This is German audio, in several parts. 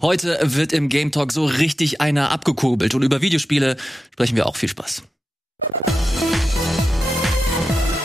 Heute wird im Game Talk so richtig einer abgekurbelt und über Videospiele sprechen wir auch viel Spaß.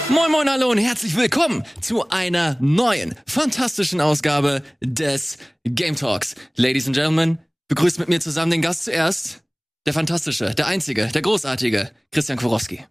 Moin Moin Hallo und herzlich willkommen zu einer neuen, fantastischen Ausgabe des Game Talks. Ladies and Gentlemen, begrüßt mit mir zusammen den Gast zuerst, der fantastische, der einzige, der großartige Christian Kworowski.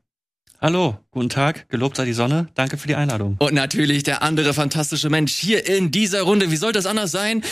Hallo, guten Tag, gelobt sei die Sonne. Danke für die Einladung. Und natürlich der andere fantastische Mensch hier in dieser Runde. Wie soll das anders sein?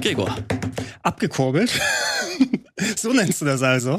Gregor. Abgekurbelt. so nennst du das also.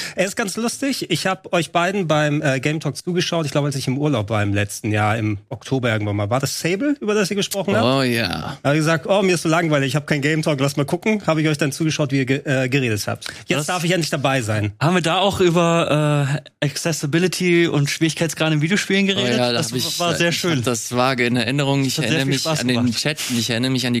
Er ist ganz lustig. Ich habe euch beiden beim äh, Game Talks zugeschaut. Ich glaube, als ich im Urlaub war im letzten Jahr, im Oktober irgendwann mal. War das Sable, über das ihr gesprochen habt? Oh ja. Da habe ich gesagt, oh, mir ist so langweilig, ich habe kein Game Talk, lass mal gucken. Habe ich euch dann zugeschaut, wie ihr ge äh, geredet habt. Jetzt Was? darf ich endlich dabei sein. Haben wir da auch über äh, Accessibility und Schwierigkeitsgrad in Videospielen Oh geredet? ja, da das hab ich, war sehr schön. das vage in Erinnerung. Ich erinnere mich Spaß an den. Chat, ich erinnere mich an die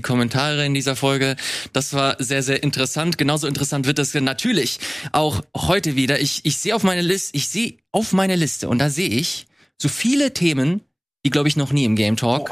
Kommentare in dieser Folge. Das war sehr, sehr interessant. Genauso interessant wird es natürlich auch heute wieder. Ich, ich sehe auf meine Liste, ich sehe auf meine Liste und da sehe ich so viele Themen, die glaube ich noch nie im Game Talk.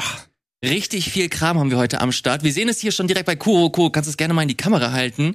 Richtig viel Kram haben wir heute am Start. Wir sehen es hier schon direkt bei Kuro. Kuro, kannst du es gerne mal in die Kamera halten.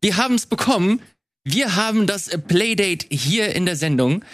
Wir haben es bekommen. Wir haben das Playdate hier in der Sendung.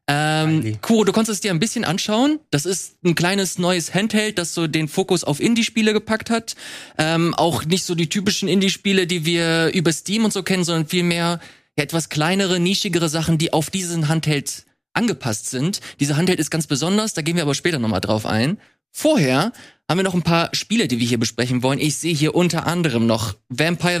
Ähm. Kuro, du konntest es dir ein bisschen anschauen. Das ist ein kleines neues Handheld, das so den Fokus auf Indie-Spiele gepackt hat. Ähm, auch nicht so die typischen Indie-Spiele, die wir über Steam und so kennen, sondern vielmehr ja, etwas kleinere, nischigere Sachen, die auf diesen Handheld angepasst sind. Dieser Handheld ist ganz besonders, da gehen wir aber später nochmal drauf ein. Vorher haben wir noch ein paar Spiele, die wir hier besprechen wollen. Ich sehe hier unter anderem noch Vampire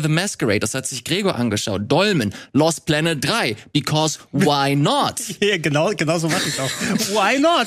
the Masquerade, das hat sich Gregor angeschaut. Dolmen, Lost Planet 3, because why not? Ja, genau, genau so mache ich auch. Why not?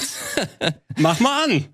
Mach mal an.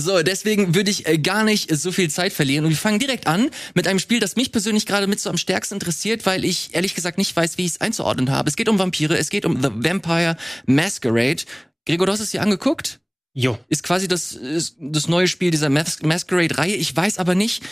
So, deswegen würde ich äh, gar nicht so viel Zeit verlieren. Und wir fangen direkt an mit einem Spiel, das mich persönlich gerade mit so am stärksten interessiert, weil ich ehrlich gesagt nicht weiß, wie ich es einzuordnen habe. Es geht um Vampire, es geht um The Vampire Masquerade. Gregor, du hast es dir angeguckt? Jo. Ist quasi das, ist das neue Spiel dieser Mas Masquerade-Reihe. Ich weiß aber nicht,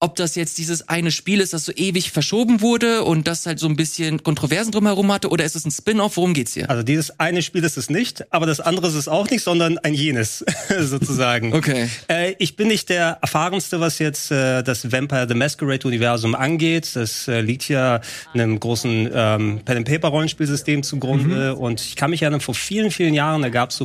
ob das jetzt dieses eine Spiel ist, das so ewig verschoben wurde und das halt so ein bisschen Kontroversen drumherum hatte, oder ist es ein Spin-off? Worum geht's hier? Also dieses eine Spiel ist es nicht, aber das andere ist es auch nicht, sondern ein jenes sozusagen. Okay. Äh, ich bin nicht der erfahrenste, was jetzt äh, das Vampire the Masquerade Universum angeht. Das äh, liegt ja einem großen ähm, Pen and Paper Rollenspielsystem zugrunde und ich kann mich erinnern, vor vielen vielen Jahren, da gab es so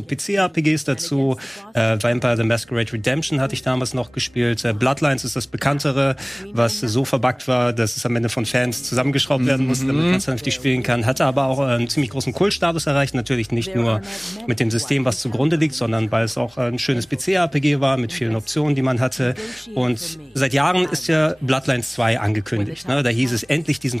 PC-RPGs dazu. Äh, Vampire the Masquerade Redemption hatte ich damals noch gespielt. Äh, Bloodlines ist das bekanntere, was so verbuggt war, dass es am Ende von Fans zusammengeschraubt werden musste, damit man es vernünftig spielen kann. Hatte aber auch äh, einen ziemlich großen Kultstatus erreicht. Natürlich nicht nur mit dem System, was zugrunde liegt, sondern weil es auch ein schönes PC-RPG war mit vielen Optionen, die man hatte. Und seit Jahren ist ja Bloodlines 2 angekündigt. Ne? Da hieß es endlich, diesen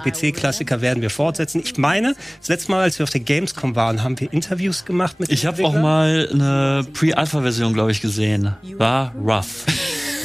PC-Klassiker werden wir fortsetzen. Ich meine, das letzte Mal, als wir auf der Gamescom waren, haben wir Interviews gemacht mit Ich habe auch mal eine Pre-Alpha-Version, glaube ich, gesehen. War rough.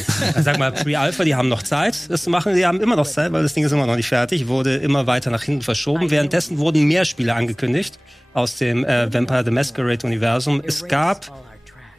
Sag mal, Pre-Alpha, die haben noch Zeit, das zu machen. Die haben immer noch Zeit, weil das Ding ist immer noch nicht fertig. Wurde immer weiter nach hinten verschoben. Währenddessen wurden mehr Spiele angekündigt aus dem äh, Vampire the Masquerade-Universum. Es gab,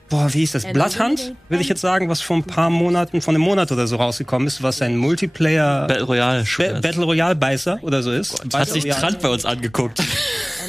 boah, wie hieß das? Bloodhunt, will ich jetzt sagen, was vor ein paar Monaten, vor einem Monat oder so rausgekommen ist, was ein Multiplayer Battle Royale. Ba Battle Royale Beißer oder so ist. Hat Battle sich. Trant bei uns angeguckt.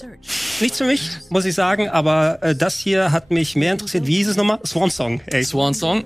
Nichts für mich, muss ich sagen, aber äh, das hier hat mich mehr interessiert. Wie hieß es nochmal? Swan Song. Ey. Swan Song?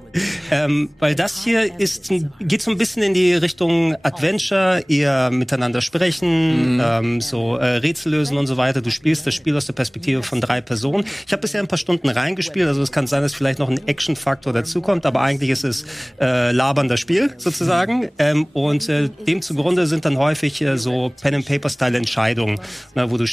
Ähm, weil das hier ist, geht so ein bisschen in die Richtung Adventure, eher miteinander sprechen, ähm, so äh, Rätsel lösen und so weiter. Du spielst das Spiel aus der Perspektive von drei Personen. Ich habe bisher ein paar Stunden reingespielt, also es kann sein, dass vielleicht noch ein Action-Faktor dazukommt, aber eigentlich ist es äh, laberndes Spiel sozusagen. Ähm, und äh, dem zugrunde sind dann häufig äh, so Pen-and-Paper-Style-Entscheidungen, ne, wo du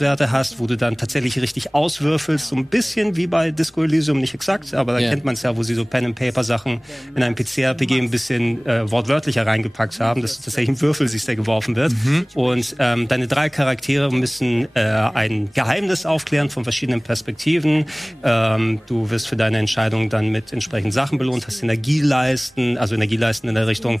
Statuswerte hast, wo du dann tatsächlich richtig auswürfelst, so ein bisschen wie bei Disco Elysium, nicht exakt, aber da Ja. kennt man es ja, wo sie so Pen-and-Paper-Sachen in einem PC-RPG ein bisschen äh, wortwörtlicher reingepackt haben, dass tatsächlich ein Würfel siehst, der geworfen wird. Und ähm, deine drei Charaktere müssen äh, ein Geheimnis aufklären von verschiedenen Perspektiven. Ähm, du wirst für deine Entscheidung dann mit entsprechenden Sachen belohnt, hast Energieleisten, also Energieleisten in der Richtung,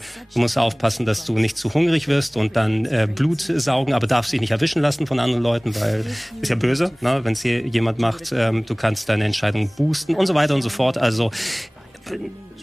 du musst aufpassen, dass du nicht zu hungrig wirst und dann äh, Blut saugen, aber darfst dich nicht erwischen lassen von anderen Leuten, weil ist ja böse, ne? wenn es hier jemand macht, ähm, du kannst deine Entscheidung boosten und so weiter und so fort. Also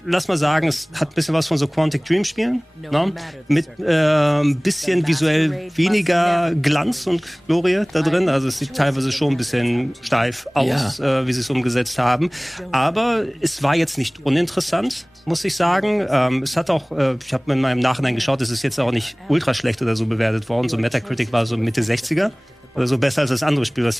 lass mal sagen, es hat ein bisschen was von so Quantic Dream Spielen. Ne? Mit äh, ein bisschen visuell weniger Glanz und Glorie da drin. Also es sieht teilweise schon ein bisschen steif aus, ja. äh, wie sie es umgesetzt haben. Aber es war jetzt nicht uninteressant muss ich sagen. Ähm, es hat auch, äh, ich habe in meinem Nachhinein geschaut, es ist jetzt auch nicht ultra schlecht oder so bewertet worden. So Metacritic war so Mitte 60er oder so besser als das andere Spiel, was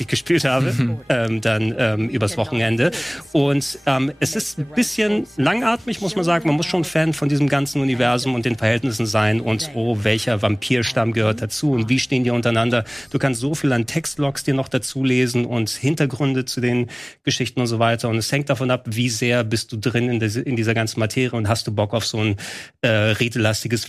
ich gespielt habe, mhm. ähm, dann ähm, übers Wochenende. Und ähm, es ist ein bisschen langatmig, muss man sagen. Man muss schon Fan von diesem ganzen Universum und den Verhältnissen sein und oh, welcher Vampirstamm gehört dazu und wie stehen die untereinander. Du kannst so viel an Textlogs dir noch dazu lesen und Hintergründe zu den Geschichten und so weiter. Und es hängt davon ab, wie sehr bist du drin in, diese, in dieser ganzen Materie und hast du Bock auf so ein äh, rätelastiges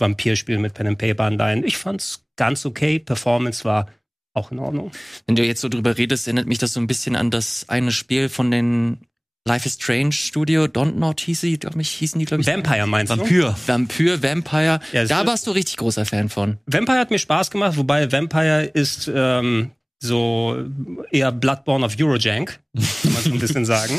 Vampirspiel mit Pen and Paper Anleihen. Ich fand's ganz okay. Performance war auch in Ordnung. Wenn du jetzt so drüber redest, erinnert mich das so ein bisschen an das eine Spiel von den Life is Strange Studio, Don't Not hieß sie, glaube ich, hießen die, glaube ich. Vampire meinst du? Vampir. Vampir, Vampire. Ja, da warst du richtig großer Fan von. Vampire hat mir Spaß gemacht, wobei Vampire ist ähm, so eher Bloodborne of Eurojank, kann man so ein bisschen sagen.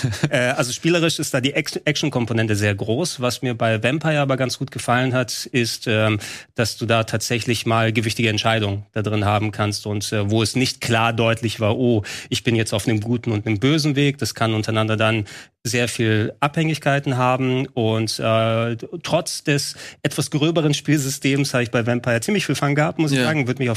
äh, also spielerisch ist da die Action-Komponente sehr groß. Was mir bei Vampire aber ganz gut gefallen hat, ist, ähm, dass du da tatsächlich mal gewichtige Entscheidungen da drin haben kannst und äh, wo es nicht klar deutlich war, oh, ich bin jetzt auf einem guten und einem bösen Weg. Das kann untereinander dann sehr viel Abhängigkeiten haben und äh, trotz des etwas gröberen Spielsystems habe ich bei Vampire ziemlich viel Fun gehabt, muss ich sagen. Würde mich auch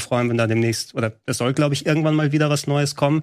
freuen, wenn da demnächst, oder es soll, glaube ich, irgendwann mal wieder was Neues kommen.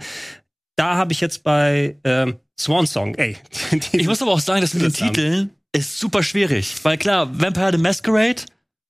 Da habe ich jetzt bei ähm, Swan Song, ey. ich muss aber auch sagen, dass mit den Titeln ist super schwierig. Weil klar, Vampire the Masquerade,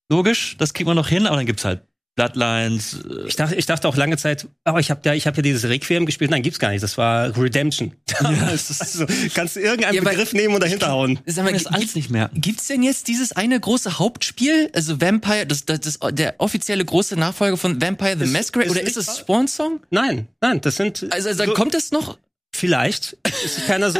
logisch, das kriegt man noch hin, aber dann gibt's halt Bloodlines. Äh ich dachte, ich dachte auch lange Zeit, oh, ich habe ja, ich habe ja dieses Requiem gespielt. Nein, gibt's gar nicht. Das war Redemption. Ja, also, kannst du irgendeinen ja, Begriff nehmen und dahinter hauen. Sag mal, das alles nicht mehr. Gibt's denn jetzt dieses eine große Hauptspiel, also Vampire, das, das, das der offizielle große Nachfolger von Vampire the Masquerade, oder ist es Spawn Song? Nein, nein, das sind. Also, also so, kommt es noch? Vielleicht ist keiner so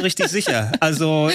richtig sicher. Also,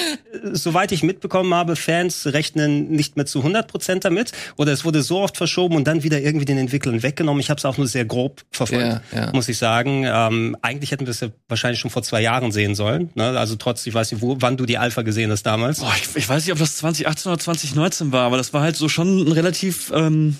soweit ich mitbekommen habe, Fans rechnen nicht mehr zu 100 Prozent damit. Oder es wurde so oft verschoben und dann wieder irgendwie den Entwicklern weggenommen. Ich habe es auch nur sehr grob verfolgt, ja, ja. muss ich sagen. Ähm, eigentlich hätten wir es ja wahrscheinlich schon vor zwei Jahren sehen sollen. Ne? Also trotz, ich weiß nicht, wo, wann du die Alpha gesehen hast damals. Boah, ich, ich, weiß nicht, ob das 2018 oder 2019 war, aber das war halt so schon ein relativ ähm,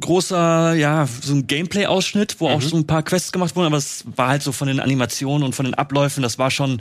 großer, ja, so ein Gameplay-Ausschnitt, wo mhm. auch so ein paar Quests gemacht wurden, aber es war halt so von den Animationen und von den Abläufen, das war schon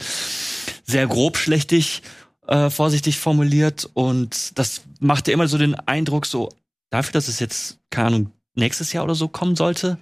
sehr grobschlächtig, äh, vorsichtig formuliert und das machte immer so den Eindruck, so dafür, dass es jetzt, keine Ahnung, nächstes Jahr oder so kommen sollte.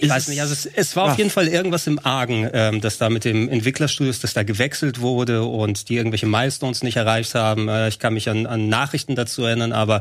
Ich weiß nicht, also es, es war ja. auf jeden Fall irgendwas im Argen, ähm, dass da mit dem Entwicklerstudios, dass da gewechselt wurde und die irgendwelche Milestones nicht erreicht haben. Äh, ich kann mich an, an Nachrichten dazu erinnern, aber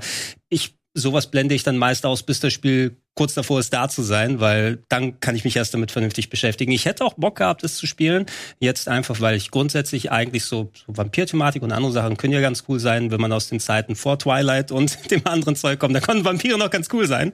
ich sowas blende ich dann meist aus, bis das Spiel kurz davor ist, da zu sein, weil dann kann ich mich erst damit vernünftig beschäftigen. Ich hätte auch Bock gehabt, es zu spielen. Jetzt einfach, weil ich grundsätzlich eigentlich so, so Vampir-Thematik und andere Sachen können ja ganz cool sein, wenn man aus den Zeiten vor Twilight und dem anderen Zeug kommt. Da konnten Vampire noch ganz cool sein.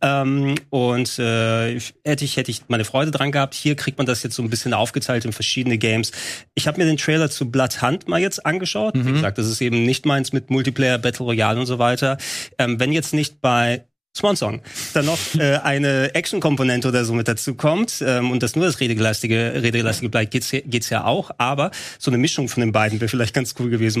Ähm, und äh, hätte ich hätte ich meine Freude dran gehabt. Hier kriegt man das jetzt so ein bisschen aufgeteilt in verschiedene Games. Ich habe mir den Trailer zu Blood Hunt mal jetzt angeschaut. Mhm. Wie gesagt, das ist eben nicht meins mit Multiplayer, Battle Royale und so weiter. Ähm, wenn jetzt nicht bei Swansong. Dann noch äh, eine Action-Komponente oder so mit dazu kommt ähm, und das nur das redelastige, redelastige bleibt, geht's, geht's ja auch. Aber so eine Mischung von den beiden wäre vielleicht ganz cool gewesen.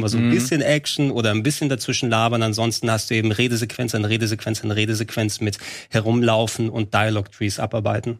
Mal so ein mhm. bisschen Action oder ein bisschen dazwischen labern. Ansonsten hast du eben Redesequenz an Redesequenz an Redesequenz mit herumlaufen und Dialog-Trees abarbeiten.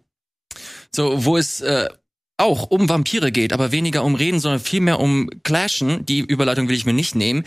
So, wo es äh, auch um Vampire geht, aber weniger um Reden, sondern vielmehr um Clashen. Die Überleitung will ich mir nicht nehmen.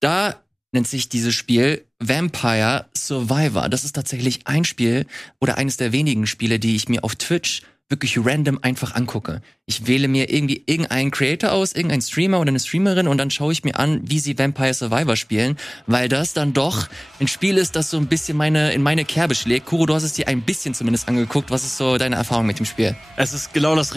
Da nennt sich dieses Spiel Vampire Survivor. Das ist tatsächlich ein Spiel oder eines der wenigen Spiele, die ich mir auf Twitch wirklich random einfach angucke. Ich wähle mir irgendwie irgendeinen Creator aus, irgendeinen Streamer oder eine Streamerin und dann schaue ich mir an, wie sie Vampire Survivor spielen, weil das dann doch ein Spiel ist, das so ein bisschen meine, in meine Kerbe schlägt. Kuro, du hast es dir ein bisschen zumindest angeguckt. Was ist so deine Erfahrung mit dem Spiel? Es ist genau das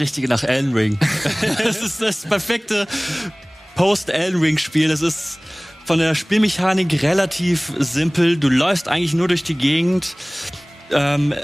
Richtige nach Elden Ring. es ist das perfekte Post-Elden Ring Spiel. Es ist von der Spielmechanik relativ simpel. Du läufst eigentlich nur durch die Gegend, ähm, äh,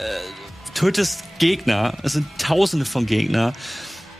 tötest Gegner. Es sind Tausende von Gegner.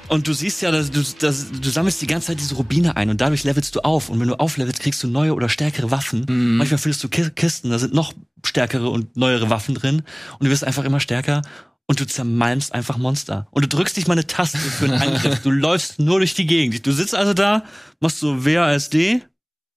Und du siehst ja, dass du, dass, du sammelst die ganze Zeit diese Rubine ein und dadurch levelst du auf. Und wenn du auflevelst, kriegst du neue oder stärkere Waffen. Mhm. Manchmal findest du Kisten, da sind noch stärkere und neuere Waffen drin. Und du wirst einfach immer stärker und du zermalmst einfach Monster. Und du drückst nicht mal eine Taste für einen Angriff. Du läufst nur durch die Gegend. Du sitzt also da, machst so WASD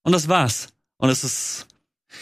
und das war's. Und es ist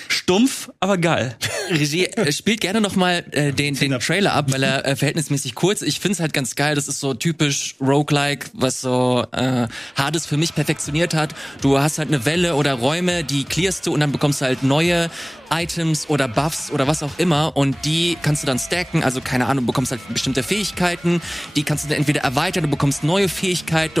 stumpf, aber geil. Regie äh, spielt gerne noch mal äh, den, den Trailer ab, weil er äh, verhältnismäßig kurz. Ich find's halt ganz geil. Das ist so typisch Roguelike, was so äh, Hades für mich perfektioniert hat. Du hast halt eine Welle oder Räume, die clearst du und dann bekommst du halt neue Items oder Buffs oder was auch immer und die kannst du dann stacken, also keine Ahnung, du bekommst halt bestimmte Fähigkeiten, die kannst du dann entweder erweitern, du bekommst neue Fähigkeiten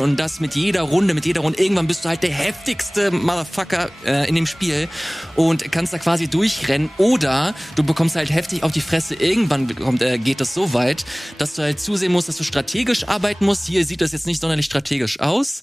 und das mit jeder Runde, mit jeder Runde, irgendwann bist du halt der heftigste Motherfucker äh, in dem Spiel und kannst da quasi durchrennen oder du bekommst halt heftig auf die Fresse, irgendwann bekommt, äh, geht das so weit, dass du halt zusehen musst, dass du strategisch arbeiten musst. Hier sieht das jetzt nicht sonderlich strategisch aus,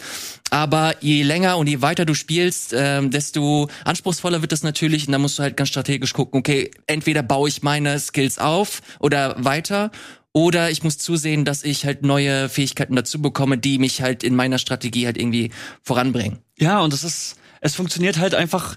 aber je länger und je weiter du spielst, ähm, desto anspruchsvoller wird das natürlich und dann musst du halt ganz strategisch gucken, okay, entweder baue ich meine Skills auf oder weiter oder ich muss zusehen, dass ich halt neue Fähigkeiten dazu bekomme, die mich halt in meiner Strategie halt irgendwie voranbringen. Ja, und es ist, es funktioniert halt einfach,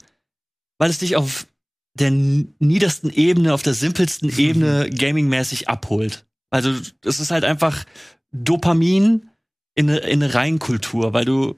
weil es dich auf der niedersten Ebene, auf der simpelsten Ebene gamingmäßig abholt. Also es ist halt einfach Dopamin in eine, in eine Reinkultur, weil du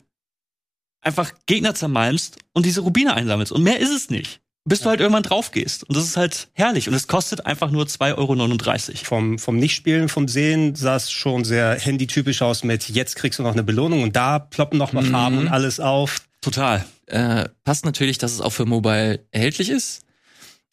einfach Gegner zermalmst und diese Rubine einsammelst. Und mehr ist es nicht bis ja. du halt irgendwann drauf gehst. Und das ist halt herrlich. Und es kostet einfach nur 2,39 Euro. Vom, vom Nichtspielen, vom Sehen sah es schon sehr handytypisch aus mit jetzt kriegst du noch eine Belohnung und da ploppen noch mal mhm. Farben und alles auf. Total. Äh, passt natürlich, dass es auch für Mobile erhältlich ist.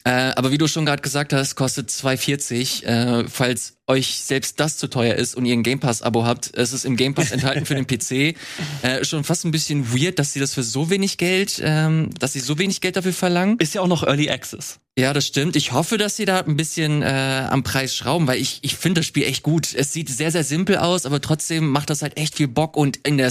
Äh, aber wie du schon gerade gesagt hast, kostet 2,40. Äh, falls euch selbst das zu teuer ist und ihr ein Game Pass-Abo habt, es ist im Game Pass enthalten für den PC. Äh, schon fast ein bisschen weird, dass sie das für so wenig Geld, ähm, dass sie so wenig Geld dafür verlangen. Ist ja auch noch Early Access. Ja, das stimmt. Ich hoffe, dass sie da ein bisschen äh, am Preis schrauben, weil ich, ich finde das Spiel echt gut. Es sieht sehr, sehr simpel aus, aber trotzdem macht das halt echt viel Bock. Und in der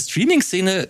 Streaming-Szene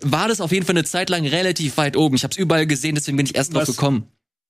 war das auf jeden Fall eine Zeit lang relativ weit oben. Ich habe es überall gesehen, deswegen bin ich erst Was? drauf gekommen.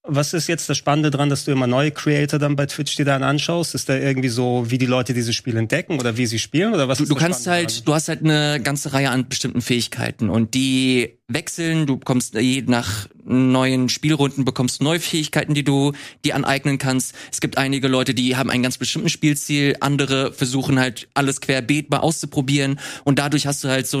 Was ist jetzt das Spannende dran, dass du immer neue Creator dann bei Twitch dir dann anschaust? Ist da irgendwie so, wie die Leute dieses Spiel entdecken oder wie sie spielen oder was? Du, du kannst halt, dran? du hast halt eine ganze Reihe an bestimmten Fähigkeiten und die wechseln. Du bekommst je nach neuen Spielrunden bekommst neue Fähigkeiten, die du dir aneignen kannst. Es gibt einige Leute, die haben einen ganz bestimmten Spielziel, andere versuchen halt alles querbeet mal auszuprobieren und dadurch hast du halt so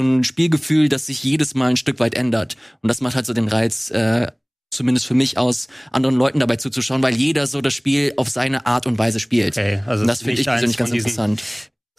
ein Spielgefühl, das sich jedes Mal ein Stück weit ändert und das macht halt so den Reiz äh, zumindest für mich aus, anderen Leuten dabei zuzuschauen, weil jeder so das Spiel auf seine Art und Weise spielt. Okay, also und das finde ich persönlich ganz interessant.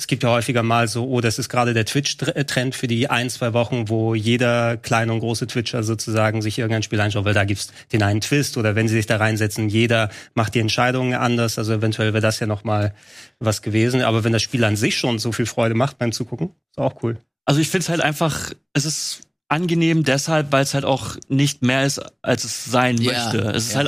Es gibt ja häufiger mal so, oh, das ist gerade der Twitch-Trend für die ein, zwei Wochen, wo jeder kleine und große Twitcher sozusagen sich irgendein Spiel anschaut, weil da gibt's den einen Twist oder wenn sie sich da reinsetzen, jeder macht die Entscheidungen anders. Also eventuell wäre das ja nochmal was gewesen. Aber wenn das Spiel an sich schon so viel Freude macht beim Zugucken, ist auch cool. Also ich finde es halt einfach, es ist angenehm deshalb, weil es halt auch nicht mehr ist, als es sein yeah, möchte. Es ist yeah. halt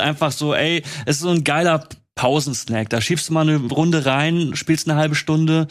einfach so, ey, es ist so ein geiler Pausensnack. Da schiebst du mal eine Runde rein, spielst eine halbe Stunde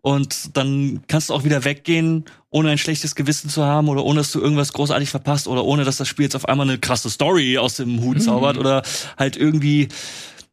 und dann kannst du auch wieder weggehen, ohne ein schlechtes Gewissen zu haben oder ohne, dass du irgendwas großartig verpasst oder ohne, dass das Spiel jetzt auf einmal eine krasse Story aus dem Hut mhm. zaubert oder halt irgendwie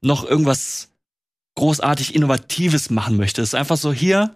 noch irgendwas großartig Innovatives machen möchte. Es ist einfach so, hier.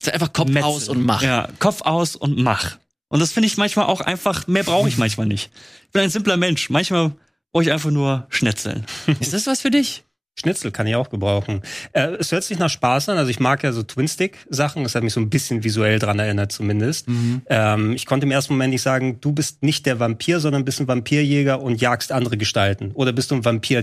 Es ist einfach Kopf Metzel. aus und mach. Ja, Kopf aus und mach. Und das finde ich manchmal auch einfach, mehr brauche ich manchmal nicht. Ich bin ein simpler Mensch. Manchmal brauche ich einfach nur Schnetzeln. Ist das was für dich? Schnitzel kann ich auch gebrauchen. Äh, es hört sich nach Spaß an. Also ich mag ja so Twin-Stick-Sachen. Das hat mich so ein bisschen visuell dran erinnert zumindest. Mhm. Ähm, ich konnte im ersten Moment nicht sagen, du bist nicht der Vampir, sondern bist ein Vampirjäger und jagst andere Gestalten. Oder bist du ein Vampir,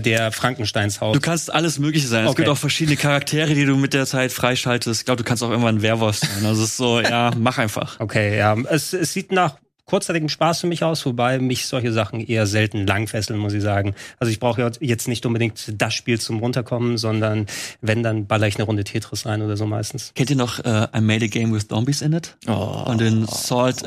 der Frankensteins Haus? Du kannst alles Mögliche sein. Okay. Es gibt auch verschiedene Charaktere, die du mit der Zeit freischaltest. Ich glaube, du kannst auch irgendwann ein Werwolf sein. Also es ist so, ja, mach einfach. Okay, ja. Es, es sieht nach kurzzeitigen Spaß für mich aus, wobei mich solche Sachen eher selten langfesseln, muss ich sagen. Also ich brauche jetzt nicht unbedingt das Spiel zum Runterkommen, sondern wenn, dann baller ich eine Runde Tetris rein oder so meistens. Kennt ihr noch uh, I Made a Game with Zombies in it? Oh. Und den Salt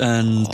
and...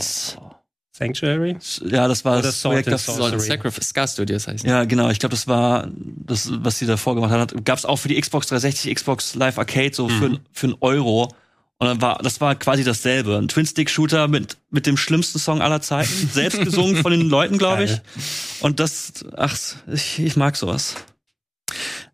Sanctuary? Ja, das war das Projekt das Sacrifice Scar Studios heißt. Ja, genau. Ich glaube, das war das, was sie davor gemacht hat. Gab es auch für die Xbox 360, Xbox Live Arcade so mhm. für, für einen Euro. Und dann war, das war quasi dasselbe. Ein Twin-Stick-Shooter mit, mit dem schlimmsten Song aller Zeiten. Selbst gesungen von den Leuten, glaube ich. Und das, ach, ich, ich mag sowas.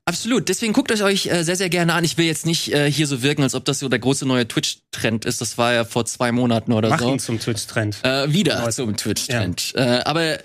Absolut. Deswegen guckt euch euch äh, sehr, sehr gerne an. Ich will jetzt nicht äh, hier so wirken, als ob das so der große neue Twitch-Trend ist. Das war ja vor zwei Monaten oder Mach so. ihn zum Twitch-Trend. Äh, wieder Leute. zum Twitch-Trend. Ja. Äh, aber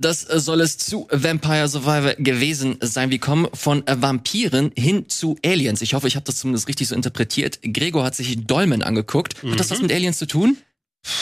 Das soll es zu Vampire Survivor gewesen sein. Wir kommen von Vampiren hin zu Aliens. Ich hoffe, ich habe das zumindest richtig so interpretiert. Gregor hat sich Dolmen angeguckt. Hat das was mit Aliens zu tun?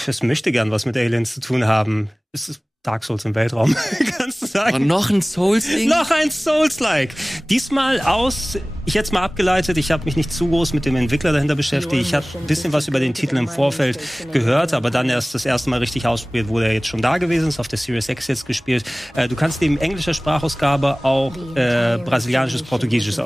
Es möchte gern was mit Aliens zu tun haben. Es ist Dark Souls im Weltraum, kannst du sagen. Und noch ein Souls-Ding? Noch ein Souls-like. Diesmal aus, ich jetzt mal abgeleitet, ich habe mich nicht zu groß mit dem Entwickler dahinter beschäftigt. Ich habe ein bisschen was über den Titel im Vorfeld gehört, aber dann erst das erste Mal richtig ausprobiert, wo der jetzt schon da gewesen ist, auf der Series X jetzt gespielt. Äh, du kannst neben englischer Sprachausgabe auch äh, brasilianisches Portugiesisch,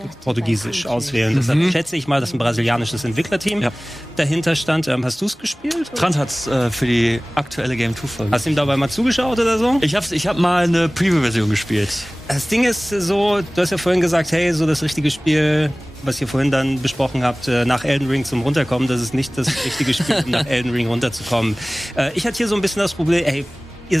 Portugiesisch auswählen. Deshalb schätze ich mal, dass ein brasilianisches Entwicklerteam Ja. dahinter stand. Ähm, hast du es gespielt? Trant hat's äh, für die aktuelle Game 2 Folge. Hast du ihm dabei mal zugeschaut oder so? Ich hab's, ich hab mal eine Preview-Version gespielt. Das Ding ist so, du hast ja vorhin gesagt, hey, so das richtige Spiel, was ihr vorhin dann besprochen habt, äh, nach Elden Ring zum Runterkommen, das ist nicht das richtige Spiel, um nach Elden Ring runterzukommen. Äh, ich hatte hier so ein bisschen das Problem, ey, ihr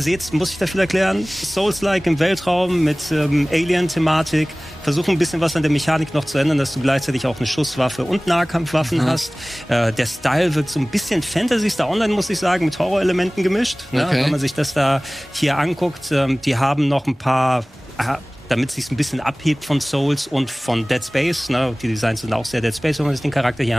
seht, muss ich da viel erklären, Souls-like im Weltraum mit ähm, Alien-Thematik, versuchen ein bisschen was an der Mechanik noch zu ändern, dass du gleichzeitig auch eine Schusswaffe und Nahkampfwaffen hast. Äh, der Style wird so ein bisschen Fantasy Star Online, muss ich sagen, mit Horrorelementen gemischt. Ne? Okay. Wenn man sich das da hier anguckt, ähm, die haben noch ein paar ah, damit es sich ein bisschen abhebt von Souls und von Dead Space. Ne? Die Designs sind auch sehr Dead Space, wenn man sich den Charakter hier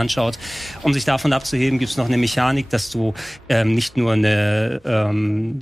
anschaut. Um sich davon abzuheben, gibt es noch eine Mechanik, dass du ähm, nicht nur eine ähm,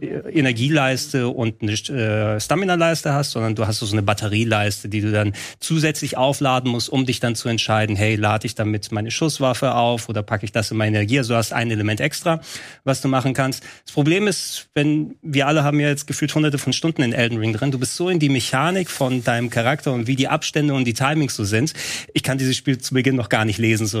Energieleiste und eine äh, Stamina-Leiste hast, sondern du hast so eine Batterieleiste, die du dann zusätzlich aufladen musst, um dich dann zu entscheiden, hey, lade ich damit meine Schusswaffe auf oder packe ich das in meine Energie? Also du hast ein Element extra, was du machen kannst. Das Problem ist, wenn wir alle haben ja jetzt gefühlt hunderte von Stunden in Elden Ring drin, du bist so in die Mechanik von deinem Charakter und wie die Abstände und die Timings so sind. Ich kann dieses Spiel zu Beginn noch gar nicht lesen so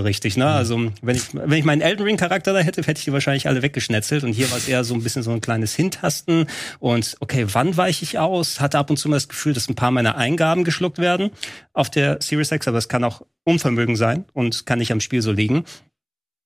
richtig. Ne? Also wenn ich, wenn ich meinen Elden Ring Charakter da hätte, hätte ich die wahrscheinlich alle weggeschnetzelt und hier war es eher so ein bisschen so ein kleines Hintasten und okay, wann weiche ich aus? Hatte ab und zu mal das Gefühl, dass ein paar meiner Eingaben geschluckt werden auf der Series X, aber es kann auch Unvermögen sein und kann nicht am Spiel so liegen.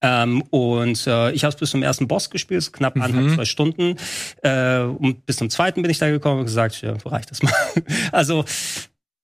Ähm, und äh, ich habe es bis zum ersten Boss gespielt, so knapp anderthalb, zwei Stunden. Äh, und bis zum zweiten bin ich da gekommen und gesagt, ja, reicht das mal. also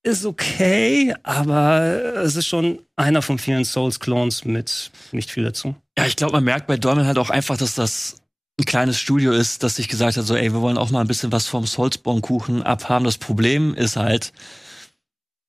ist okay, aber es ist schon einer von vielen Souls-Clones mit nicht viel dazu. Ja, ich glaube, man merkt bei Dolmen halt auch einfach, dass das ein kleines Studio ist, das sich gesagt hat, so, ey, wir wollen auch mal ein bisschen was vom Soulsborne-Kuchen abhaben. Das Problem ist halt,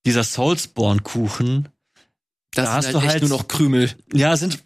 dieser Soulsborne-Kuchen, Da hast sind du halt echt halt- nur noch Krümel. ja, sind,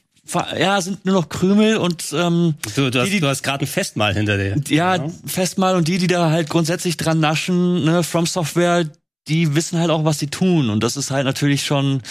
ja, sind nur noch Krümel und, ähm, Du, du hast, Die, du hast gerade ein Festmahl hinter dir. ja, Genau. Festmahl und die, die da halt grundsätzlich dran naschen, ne, From Software, die wissen halt auch, was sie tun. Und das ist halt natürlich schon,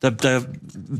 da, da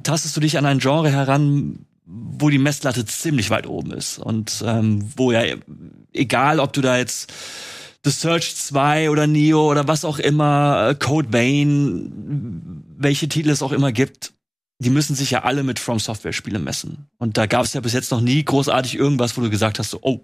tastest du dich an ein Genre heran, wo die Messlatte ziemlich weit oben ist. Und ähm, wo ja, egal ob du da jetzt The Search 2 oder Neo oder was auch immer, äh, Code Vein, welche Titel es auch immer gibt, die müssen sich ja alle mit From Software Spiele messen. Und da gab es ja bis jetzt noch nie großartig irgendwas, wo du gesagt hast, so, oh,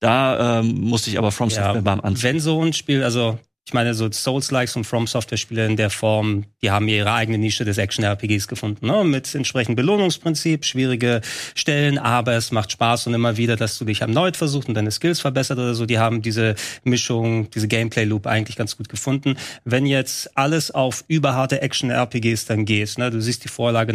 da ähm, musste ich aber From Software beim Anfang. Wenn so ein Spiel, also ich meine, so Souls-Likes und From Software-Spiele in der Form, die haben ihre eigene Nische des Action-RPGs gefunden, ne? mit entsprechendem Belohnungsprinzip, schwierige Stellen, aber es macht Spaß und immer wieder, dass du dich erneut versuchst und deine Skills verbessert oder so. Die haben diese Mischung, diese Gameplay-Loop eigentlich ganz gut gefunden. Wenn jetzt alles auf überharte Action-RPGs dann geht, ne? du siehst die Vorlage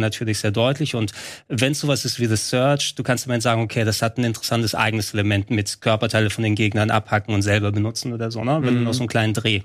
natürlich sehr deutlich und wenn sowas ist wie The Search, du kannst immerhin sagen, okay, das hat ein interessantes eigenes Element mit Körperteile von den Gegnern abhacken und selber benutzen oder so, ne? wenn du noch so einen kleinen Dreh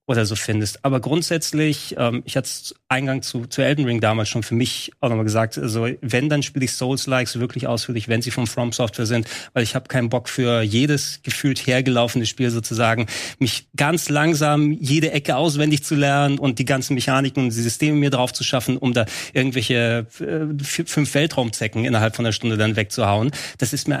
oder so findest. Aber grundsätzlich, ähm, ich hatte Eingang zu, zu Elden Ring damals schon für mich auch nochmal gesagt, also wenn, dann spiele ich Souls-Likes wirklich ausführlich, wenn sie von From Software sind, weil ich habe keinen Bock für jedes gefühlt hergelaufene Spiel sozusagen, mich ganz langsam jede Ecke auswendig zu lernen und die ganzen Mechaniken und die Systeme mir drauf zu schaffen, um da irgendwelche äh, fünf Weltraumzecken innerhalb von einer Stunde dann wegzuhauen. Das ist mir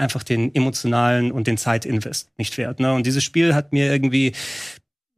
einfach den emotionalen und den Zeitinvest nicht wert. Ne? Und dieses Spiel hat mir irgendwie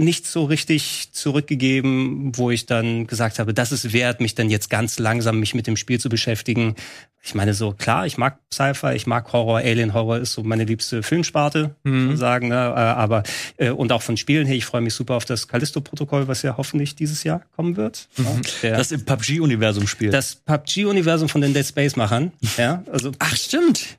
nicht so richtig zurückgegeben, wo ich dann gesagt habe, das ist wert, mich dann jetzt ganz langsam mich mit dem Spiel zu beschäftigen. Ich meine so, klar, ich mag Sci-Fi, ich mag Horror, Alien Horror ist so meine liebste Filmsparte, muss man sagen, ne? Äh, aber äh, und auch von Spielen her, ich freue mich super auf das Callisto-Protokoll, was ja hoffentlich dieses Jahr kommen wird. Ja, der, Das im PUBG-Universum spielt. das PUBG-Universum von den Dead Space-Machern. Ja, also Ach, stimmt.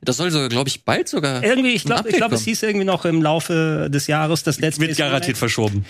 Das soll sogar, glaube ich, bald sogar. irgendwie, ich glaube, ich glaube, es hieß irgendwie noch im Laufe des Jahres, das Dead Space wird garantiert Remake- verschoben.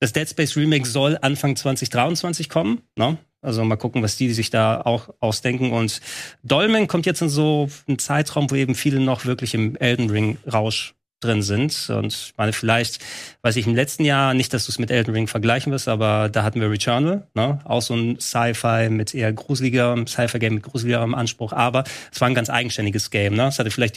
Das Dead Space Remake soll Anfang 2023 kommen. Ne? Also mal gucken, was die sich da auch ausdenken. Und Dolmen kommt jetzt in so einen Zeitraum, wo eben viele noch wirklich im Elden Ring Rausch drin sind. Und ich meine, vielleicht, weiß ich, im letzten Jahr, nicht, dass du es mit Elden Ring vergleichen wirst, aber da hatten wir Returnal, ne? Auch so ein Sci-Fi mit eher gruseligerem, Sci-Fi-Game mit gruseligerem Anspruch, aber es war ein ganz eigenständiges Game, ne? Es hatte vielleicht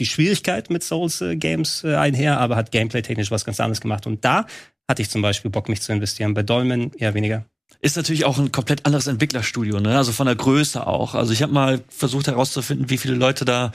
die Schwierigkeit mit Souls-Games äh, einher, aber hat gameplay-technisch was ganz anderes gemacht. Und da hatte ich zum Beispiel Bock, mich zu investieren. Bei Dolmen eher weniger ist natürlich auch ein komplett anderes Entwicklerstudio, ne? Also von der Größe auch. Also ich habe mal versucht herauszufinden, wie viele Leute da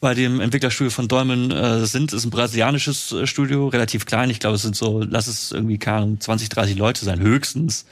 bei dem Entwicklerstudio von Dolmen äh, sind. Ist ein brasilianisches äh, Studio, relativ klein. Ich glaube, es sind so, lass es irgendwie keine 20, 30 Leute sein, höchstens.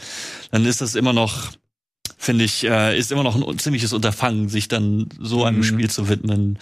Dann ist das immer noch finde ich, äh, ist immer noch ein ziemliches Unterfangen, sich dann so einem mhm. Spiel zu widmen.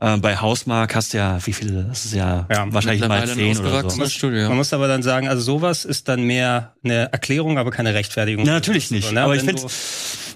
Äh, bei Hausmark hast du ja, wie viele, das ist ja, ja wahrscheinlich mal zehn oder so. Studio. Man muss aber dann sagen, also sowas ist dann mehr eine Erklärung, aber keine Rechtfertigung. Ja, natürlich nicht. So, ne? Aber ich finde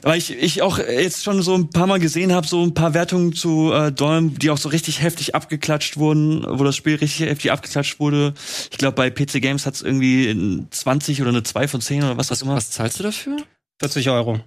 weil ich, ich auch jetzt schon so ein paar Mal gesehen habe, so ein paar Wertungen zu äh, Dolm, die auch so richtig heftig abgeklatscht wurden, wo das Spiel richtig heftig abgeklatscht wurde. Ich glaube, bei PC Games hat es irgendwie 20 oder eine 2 von 10 oder was, was auch immer. Was zahlst du dafür? 40 Euro.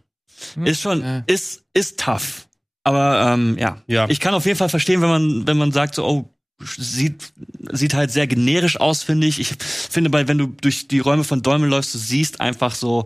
Hm, ist schon, ja. ist, ist tough. Aber ähm, ja. ja, ich kann auf jeden Fall verstehen, wenn man, wenn man sagt, so, oh, sieht, sieht halt sehr generisch aus, finde ich. Ich finde, bei, wenn du durch die Räume von Däumen läufst, du siehst einfach so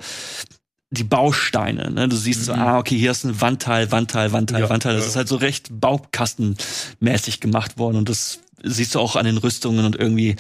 die Bausteine. Ne? Du siehst mhm. so, ah, okay, hier ist ein Wandteil, Wandteil, Wandteil, ja, Wandteil. Das ja. ist halt so recht baukastenmäßig gemacht worden und das siehst du auch an den Rüstungen und irgendwie,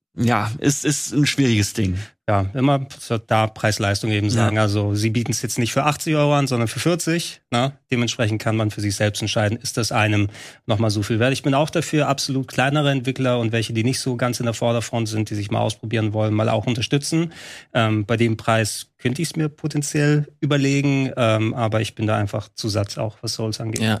ja, ist, ist ein schwieriges Ding ja, immer da Preis-Leistung eben sagen. Ja. Also sie bieten es jetzt nicht für 80 Euro an, sondern für 40. Ne? Dementsprechend kann man für sich selbst entscheiden, ist das einem nochmal so viel wert. Ich bin auch dafür, absolut kleinere Entwickler und welche, die nicht so ganz in der Vorderfront sind, die sich mal ausprobieren wollen, mal auch unterstützen. Ähm, bei dem Preis könnte ich es mir potenziell überlegen, ähm, aber ich bin da einfach zu Satz auch, was Souls angeht. Ja,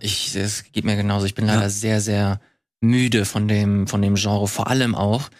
ich, es geht mir genauso. Ich bin leider ja. sehr, sehr müde von dem, von dem Genre, vor allem auch,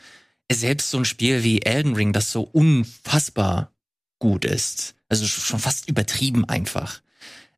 selbst so ein Spiel wie Elden Ring, das so unfassbar gut ist, also schon fast übertrieben einfach,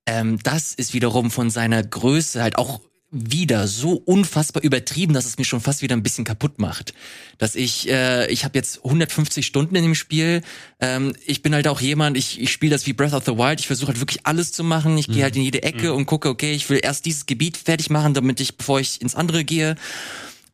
ähm, das ist wiederum von seiner Größe halt auch wieder so unfassbar übertrieben, dass es mir schon fast wieder ein bisschen kaputt macht. Dass ich, äh, ich habe jetzt 150 Stunden in dem Spiel. Ähm, ich bin halt auch jemand, ich, ich spiele das wie Breath of the Wild. Ich versuche halt wirklich alles zu machen. Ich mhm. gehe halt in jede Ecke mhm. und gucke, okay, ich will erst dieses Gebiet fertig machen, damit ich, bevor ich ins andere gehe.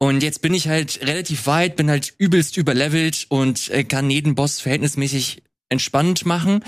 Und jetzt bin ich halt relativ weit, bin halt übelst überlevelt und äh, kann jeden Boss verhältnismäßig entspannt machen.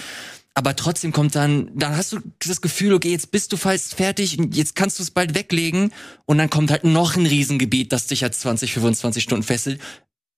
Aber trotzdem kommt dann, dann hast du das Gefühl, okay, jetzt bist du fast fertig und jetzt kannst du es bald weglegen. Und dann kommt halt noch ein Riesengebiet, das dich halt 20, 25 Stunden fesselt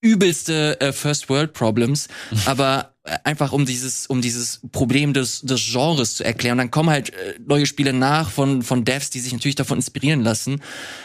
übelste äh, First World Problems, aber äh, einfach um dieses um dieses Problem des des Genres zu erklären. dann kommen halt äh, neue Spiele nach von von Devs, die sich natürlich davon inspirieren lassen,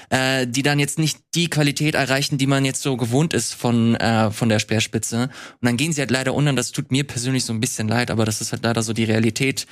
äh, die dann jetzt nicht die Qualität erreichen, die man jetzt so gewohnt ist von äh, von der Speerspitze. Und dann gehen sie halt leider unter. Das tut mir persönlich so ein bisschen leid, aber das ist halt leider so die Realität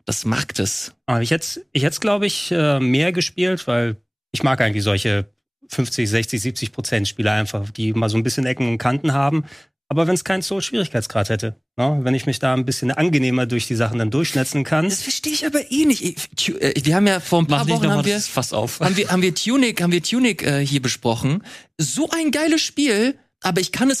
des Marktes. Aber ich jetzt ich jetzt glaube ich äh, mehr gespielt, weil ich mag eigentlich solche 50, 60, 70 Prozent Spieler einfach, die mal so ein bisschen Ecken und Kanten haben. Aber wenn es keinen Soul-Schwierigkeitsgrad hätte, ne? wenn ich mich da ein bisschen angenehmer durch die Sachen dann durchschnetzen kann. Das verstehe ich aber eh nicht. Äh, wir haben ja vor ein paar Mach Wochen haben wir, auf. haben wir haben wir Tunic haben wir Tunic äh, hier besprochen. So ein geiles Spiel, aber ich kann es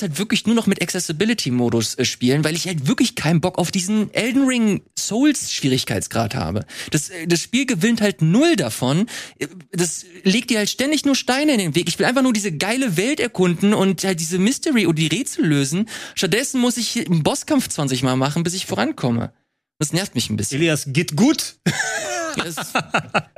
halt wirklich nur noch mit Accessibility-Modus äh, spielen, weil ich halt wirklich keinen Bock auf diesen Elden Ring Souls-Schwierigkeitsgrad habe. Das, äh, das Spiel gewinnt halt null davon. Äh, das legt dir halt ständig nur Steine in den Weg. Ich will einfach nur diese geile Welt erkunden und halt diese Mystery oder die Rätsel lösen. Stattdessen muss ich einen Bosskampf 20 Mal machen, bis ich vorankomme. Das nervt mich ein bisschen. Elias, geht gut. Es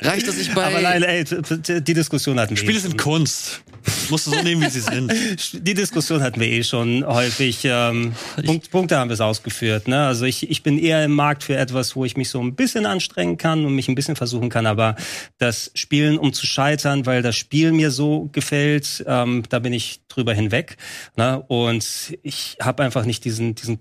reicht, dass ich bei. Aber nein, ey, die Diskussion hatten wir. Spiele eh sind Kunst. Musst du so nehmen, wie sie sind. Die Diskussion hatten wir eh schon häufig. Ähm, Punkt, Punkte haben wir es ausgeführt. Ne? Also ich, ich bin eher im Markt für etwas, wo ich mich so ein bisschen anstrengen kann und mich ein bisschen versuchen kann. Aber das Spielen, um zu scheitern, weil das Spiel mir so gefällt, ähm, da bin ich drüber hinweg. Ne? Und ich habe einfach nicht diesen, diesen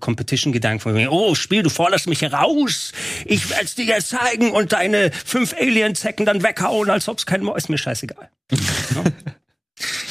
Competition-Gedanken von mir, oh, Spiel, du forderst mich heraus. Ich werde es dir jetzt zeigen und deine fünf Alien-Zecken dann weghauen, als ob es kein Mo ist. Mir scheißegal.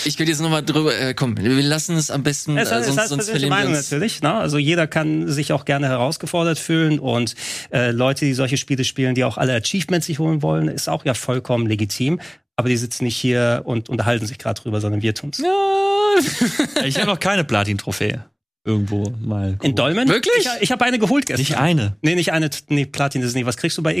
Ich will jetzt nochmal drüber, äh, komm, wir lassen es am besten, es, äh, sonst, es sonst verlieren Meinung natürlich. Ne? Also jeder kann sich auch gerne herausgefordert fühlen und äh, Leute, die solche Spiele spielen, die auch alle Achievements sich holen wollen, ist auch ja vollkommen legitim. Aber die sitzen nicht hier und unterhalten sich gerade drüber, sondern wir tun's. Ja. ich habe noch keine Platin-Trophäe irgendwo mal. Geholt. In Dolmen? Wirklich? Ich, ich habe eine geholt gestern. Nicht eine. Nee, nicht eine. Nee, Platin ist nicht. Was kriegst du bei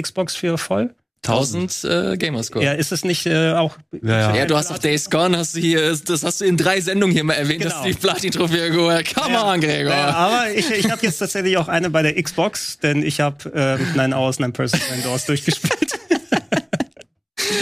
Xbox für voll? 1000 äh, Gamerscore. Ja, ist es nicht äh, auch. Ja, ja. Ja, du hast auf Days Gone, hast du hier, das hast du in drei Sendungen hier mal erwähnt, Genau. dass du die Platin-Trophäe geholt hast. Come on, Gregor. Ja, aber ich, ich habe jetzt tatsächlich auch eine bei der Xbox, denn ich habe äh, Nine Hours, Nine Persons, Nine Doors durchgespielt.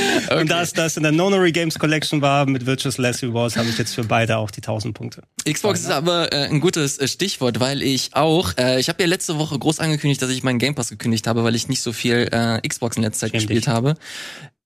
Und da es das in der Nonary Games Collection war mit Virtuous Last Rewards, habe ich jetzt für beide auch die 1000 Punkte. Xbox ist aber äh, ein gutes äh, Stichwort, weil ich auch, äh, ich habe ja letzte Woche groß angekündigt, dass ich meinen Game Pass gekündigt habe, weil ich nicht so viel äh, Xbox in letzter Zeit Schäm gespielt dich. habe.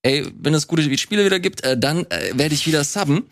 Ey, wenn es gute Spiele wieder gibt, äh, dann äh, werde ich wieder subben.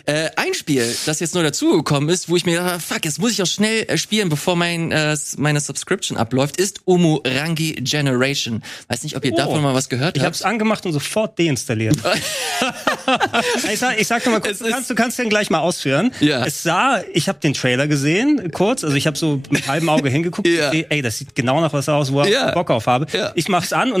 Äh, ein Spiel, das jetzt neu dazugekommen ist, wo ich mir gedacht habe, fuck, jetzt muss ich auch schnell äh, spielen, bevor mein äh, meine Subscription abläuft, ist Umurangi Generation. Weiß nicht, ob ihr Oh. davon mal was gehört Ich habe habt. es angemacht und sofort deinstalliert. ich sag, ich sag dir mal kurz, du kannst, du kannst den gleich mal ausführen. Ja. Es sah, ich habe den Trailer gesehen, kurz, also ich habe so mit halbem Auge hingeguckt, Ja. sehe, ey, das sieht genau nach was aus, wo ich Ja. Bock auf habe. Ja. Ich mach's an und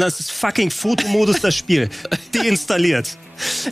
dann ist das fucking Fotomodus das Spiel. Deinstalliert.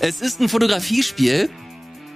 Es ist ein Fotografiespiel.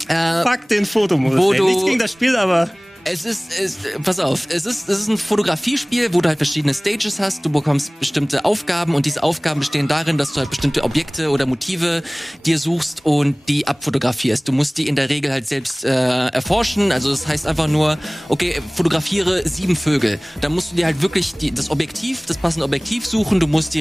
Äh, Fuck den Fotomodus. Nichts gegen das Spiel, aber Es ist, es, pass auf, es ist, es ist ein Fotografiespiel, wo du halt verschiedene Stages hast. Du bekommst bestimmte Aufgaben und diese Aufgaben bestehen darin, dass du halt bestimmte Objekte oder Motive dir suchst und die abfotografierst. Du musst die in der Regel halt selbst äh, erforschen. Also das heißt einfach nur, okay, fotografiere sieben Vögel. Dann musst du dir halt wirklich die, das Objektiv, das passende Objektiv suchen. Du musst die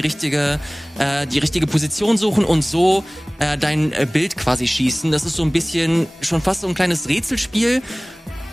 richtige, äh, die richtige Position suchen und so äh, dein äh, Bild quasi schießen. Das ist so ein bisschen schon fast so ein kleines Rätselspiel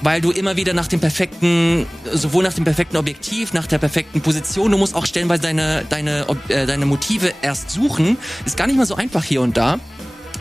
weil du immer wieder nach dem perfekten, sowohl nach dem perfekten Objektiv, nach der perfekten Position, du musst auch stellenweise deine, deine, äh, deine Motive erst suchen. Ist gar nicht mal so einfach hier und da.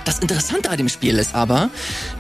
Das Interessante an dem Spiel ist aber,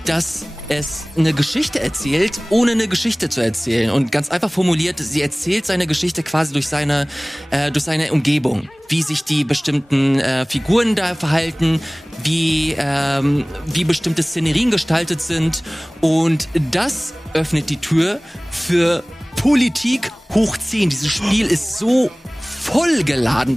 dass es eine Geschichte erzählt, ohne eine Geschichte zu erzählen. Und ganz einfach formuliert, sie erzählt seine Geschichte quasi durch seine, äh, durch seine Umgebung. Wie sich die bestimmten äh, Figuren da verhalten, wie, ähm, wie bestimmte Szenerien gestaltet sind. Und das öffnet die Tür für Politik hoch 10. Dieses Spiel ist so vollgeladen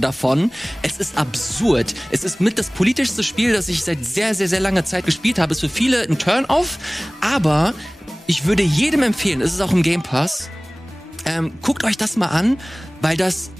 davon. Es ist absurd. Es ist mit das politischste Spiel, das ich seit sehr, sehr, sehr langer Zeit gespielt habe. Ist für viele ein Turn-off, aber ich würde jedem empfehlen, es ist auch im Game Pass, ähm, guckt euch das mal an, weil das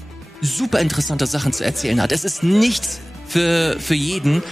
super interessante Sachen zu erzählen hat. Es ist nichts für, für jeden.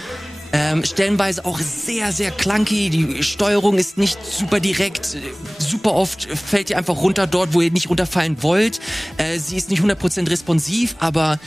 Ähm, stellenweise auch sehr, sehr clunky. Die Steuerung ist nicht super direkt. Super oft fällt ihr einfach runter dort, wo ihr nicht runterfallen wollt. Äh, sie ist nicht 100% responsiv, aber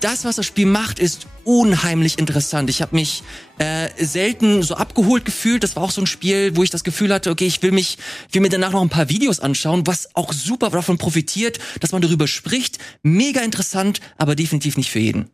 das, was das Spiel macht, ist unheimlich interessant. Ich habe mich äh, selten so abgeholt gefühlt. Das war auch so ein Spiel, wo ich das Gefühl hatte, okay, ich will mich, ich will mir danach noch ein paar Videos anschauen, was auch super davon profitiert, dass man darüber spricht. Mega interessant, aber definitiv nicht für jeden.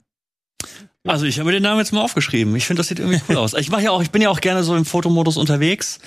Also ich habe mir den Namen jetzt mal aufgeschrieben. Ich finde, das sieht irgendwie cool aus. Ich mache ja auch, ich bin ja auch gerne so im Fotomodus unterwegs.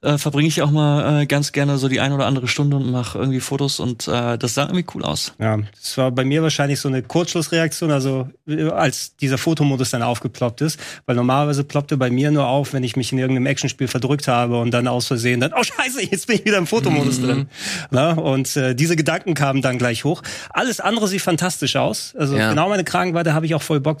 Äh, Verbringe ich auch mal äh, ganz gerne so die ein oder andere Stunde und mache irgendwie Fotos und äh, das sah irgendwie cool aus. Ja, das war bei mir wahrscheinlich so eine Kurzschlussreaktion, also äh, als dieser Fotomodus dann aufgeploppt ist, weil normalerweise ploppte bei mir nur auf, wenn ich mich in irgendeinem Actionspiel verdrückt habe und dann aus Versehen dann, oh scheiße, jetzt bin ich wieder im Fotomodus drin. Na, und äh, diese Gedanken kamen dann gleich hoch. Alles andere sieht fantastisch aus. Also Ja. genau meine Kragenweite habe ich auch voll Bock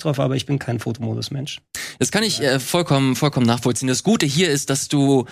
drauf, aber ich bin kein Fotomodus-Mensch. Das kann ich äh, vollkommen, vollkommen nachvollziehen. Das Gute hier ist, dass du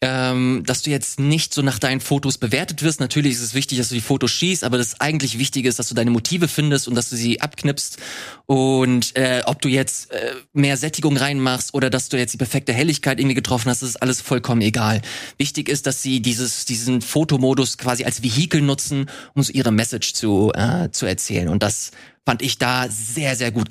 ähm, dass du jetzt nicht so nach deinen Fotos bewertet wirst. Natürlich ist es wichtig, dass du die Fotos schießt, aber das eigentlich Wichtige ist, dass du deine Motive findest und dass du sie abknipst. Und äh, ob du jetzt äh, mehr Sättigung reinmachst oder dass du jetzt die perfekte Helligkeit irgendwie getroffen hast, ist alles vollkommen egal. Wichtig ist, dass sie dieses, diesen Fotomodus quasi als Vehikel nutzen, um so ihre Message zu, äh, zu erzählen. Und das fand ich da sehr, sehr gut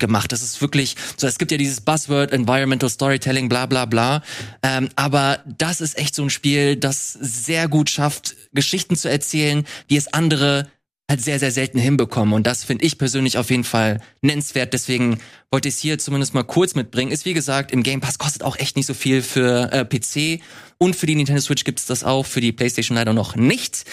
gemacht. Das ist wirklich, so es gibt ja dieses Buzzword, Environmental Storytelling, bla bla bla. Ähm, aber das ist echt so ein Spiel, das sehr gut schafft, Geschichten zu erzählen, wie es andere halt sehr, sehr selten hinbekommen. Und das finde ich persönlich auf jeden Fall nennenswert. Deswegen wollte ich es hier zumindest mal kurz mitbringen. Ist wie gesagt, im Game Pass kostet auch echt nicht so viel für äh, PC. Und für die Nintendo Switch gibt's das auch, für die PlayStation leider noch nicht.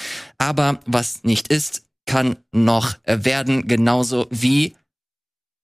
Aber was nicht ist, kann noch werden, genauso wie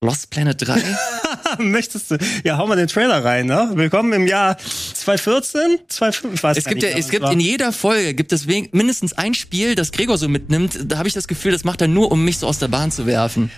Lost Planet 3. Möchtest du? Ja, hau mal den Trailer rein, ne? Willkommen im Jahr 2014, 2015, ich weiß Es gibt nicht ja, es gibt war. in jeder Folge gibt es mindestens ein Spiel, das Gregor so mitnimmt. Da habe ich das Gefühl, das macht er nur, um mich so aus der Bahn zu werfen.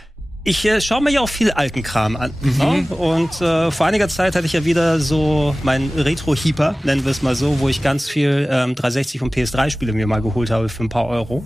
Ich äh, schaue mir ja auch viel alten Kram an. Ne? Und äh, vor einiger Zeit hatte ich ja wieder so mein Retro-Heaper, nennen wir es mal so, wo ich ganz viel ähm, 360 und PS3-Spiele mir mal geholt habe für ein paar Euro.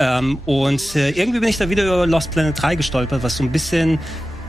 Ähm, und äh, irgendwie bin ich da wieder über Lost Planet 3 gestolpert, was so ein bisschen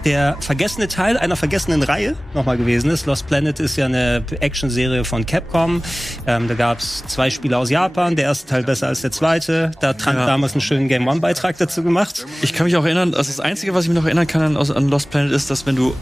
der vergessene Teil einer vergessenen Reihe nochmal gewesen ist. Lost Planet ist ja eine Action-Serie von Capcom. Ähm, da gab es zwei Spiele aus Japan, der erste Teil besser als der zweite. Da Trant ja. damals einen schönen Game One-Beitrag dazu gemacht. Ich kann mich auch erinnern, also das Einzige, was ich mich noch erinnern kann an, an Lost Planet ist, dass wenn du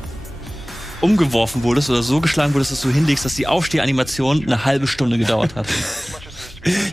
umgeworfen wurdest oder so geschlagen wurdest, dass du hinlegst, dass die Aufstehanimation eine halbe Stunde gedauert hat.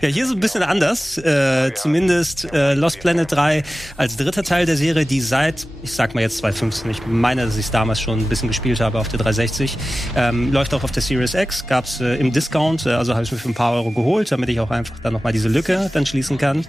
Ja, hier ist ein bisschen anders. Äh, zumindest äh, Lost Planet 3 als dritter Teil der Serie, die seit, ich sag mal jetzt 2015, ich meine, dass ich es damals schon ein bisschen gespielt habe auf der 360, ähm, läuft auch auf der Series X, gab's äh, im Discount, äh, also habe ich mir für ein paar Euro geholt, damit ich auch einfach dann nochmal diese Lücke dann schließen kann.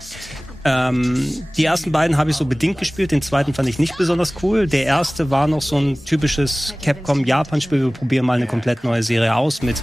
Ähm, die ersten beiden habe ich so bedingt gespielt, den zweiten fand ich nicht besonders cool. Der erste war noch so ein typisches Capcom-Japan-Spiel. Wir probieren mal eine komplett neue Serie aus mit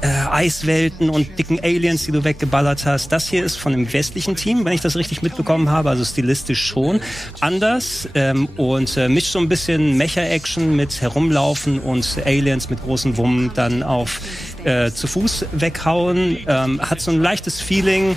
äh, Eiswelten und dicken Aliens, die du weggeballert hast. Das hier ist von einem westlichen Team, wenn ich das richtig mitbekommen habe, also stilistisch schon anders ähm, und äh, mischt so ein bisschen Mecha-Action mit Herumlaufen und Aliens mit großen Wummen dann auf äh, zu Fuß weghauen. Ähm, hat so ein leichtes Feeling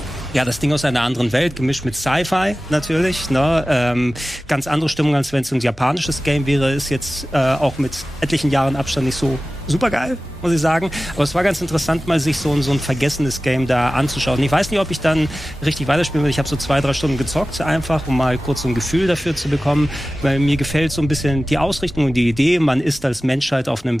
ja, das Ding aus einer anderen Welt, gemischt mit Sci-Fi natürlich. Ne? Ähm, ganz andere Stimmung, als wenn es ein japanisches Game wäre, ist jetzt äh, auch mit etlichen Jahren Abstand nicht so super geil, muss ich sagen. Aber es war ganz interessant, mal sich so, ein so ein vergessenes Game da anzuschauen. Ich weiß nicht, ob ich dann richtig weiterspielen will. Ich habe so zwei, drei Stunden gezockt, einfach, um mal kurz so ein Gefühl dafür zu bekommen. Weil mir gefällt so ein bisschen die Ausrichtung und die Idee, man ist als Menschheit auf einem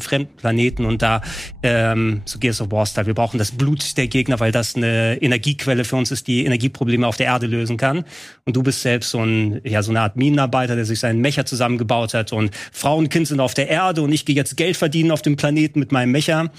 fremden Planeten und da, ähm, so Gears of War Style, wir brauchen das Blut der Gegner, weil das eine Energiequelle für uns ist, die Energieprobleme auf der Erde lösen kann. Und du bist selbst so ein, ja, so eine Art Minenarbeiter, der sich seinen Mecher zusammengebaut hat und Frau und Kind sind auf der Erde und ich gehe jetzt Geld verdienen auf dem Planeten Planeten mit meinem Mecher.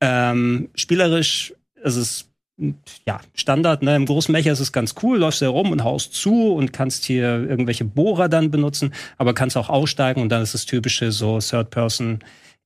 Ähm, spielerisch ist es ja, Standard, ne? Im großen Mecher ist es ganz cool, läufst du herum und haust zu und kannst hier irgendwelche Bohrer dann benutzen, aber kannst auch aussteigen und dann ist das typische so Third-Person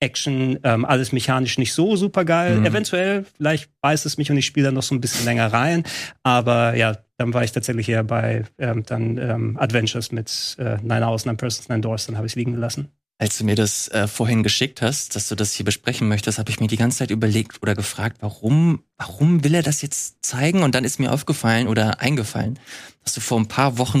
Action, ähm, alles mechanisch nicht so super geil. Mhm. Eventuell, vielleicht beißt es mich und ich spiele dann noch so ein bisschen länger rein. Aber ja, dann war ich tatsächlich eher bei ähm, dann ähm, Adventures mit äh, Nine Hours, Nine Persons, Nine Doors, dann habe ich es liegen gelassen. Als du mir das äh, vorhin geschickt hast, dass du das hier besprechen möchtest, habe ich mir die ganze Zeit überlegt oder gefragt, warum, warum will er das jetzt zeigen? Und dann ist mir aufgefallen oder eingefallen, hast du vor ein paar Wochen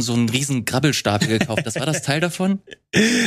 so einen riesen Grabbelstapel gekauft. Das war das Teil davon?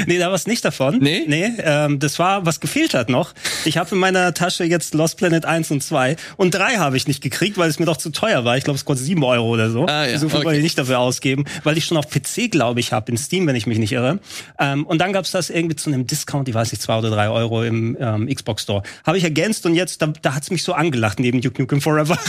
Nee, da war es nicht davon. Nee? Nee, ähm, das war, was gefehlt hat noch. Ich habe in meiner Tasche jetzt Lost Planet 1 und 2 und 3 habe ich nicht gekriegt, weil es mir doch zu teuer war. Ich glaube, es kostet 7 Euro oder so. Ah, ja. So viel okay. wollte ich nicht dafür ausgeben, weil ich schon auf PC, glaube ich, habe, in Steam, wenn ich mich nicht irre. Ähm, und dann gab's das irgendwie zu einem Discount, ich weiß nicht, 2 oder 3 Euro im ähm, Xbox Store. Habe ich ergänzt und jetzt, da, da hat's mich so angelacht neben Duke Nukem Forever.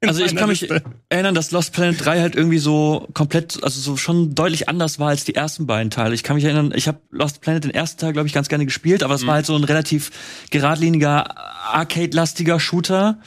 Also ich kann mich erinnern, dass Lost Planet 3 halt irgendwie so komplett, also so schon deutlich anders war als die ersten beiden Teile. Ich kann mich erinnern, ich habe Lost Planet den ersten Teil, glaube ich, ganz gerne gespielt, aber es mhm. war halt so ein relativ geradliniger, arcade-lastiger Shooter.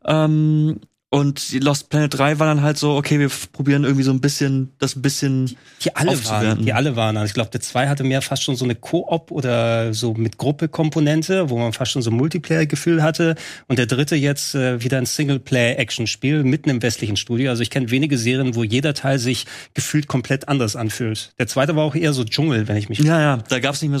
Ähm, und die Lost Planet 3 war dann halt so, okay, wir probieren irgendwie so ein bisschen, das ein bisschen die, die alle waren, Die alle waren. Also ich glaube, der 2 hatte mehr fast schon so eine Koop oder so mit Gruppe-Komponente, wo man fast schon so Multiplayer-Gefühl hatte. Und der dritte jetzt äh, wieder ein Singleplayer-Action-Spiel mitten im westlichen Studio. Also ich kenne wenige Serien, wo jeder Teil sich gefühlt komplett anders anfühlt. Der zweite war auch eher so Dschungel, wenn ich mich. Ja, ja, da gab es nicht mehr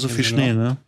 so viel Schnee, ne?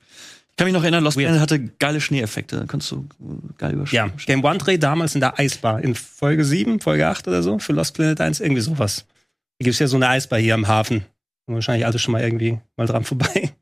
Ich kann mich noch erinnern, Lost Planet hatte geile Schneeeffekte. Da kannst du geil überspringen. Ja, Game One Dreh damals in der Eisbar. In Folge 7, Folge 8 oder so, für Lost Planet 1, irgendwie sowas. Da gibt's ja so eine Eisbar hier am Hafen. Und wahrscheinlich alle schon mal irgendwie mal dran vorbei.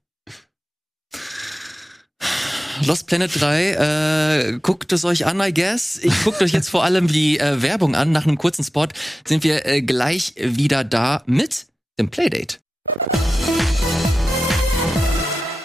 Lost Planet 3, äh, guckt es euch an, I guess. Ich guckt euch jetzt vor allem die äh, Werbung an. Nach einem kurzen Spot sind wir äh, gleich wieder da mit dem Playdate.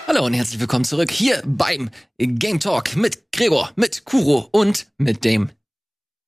Hallo und herzlich willkommen zurück hier beim Game Talk mit Gregor, mit Kuro und mit dem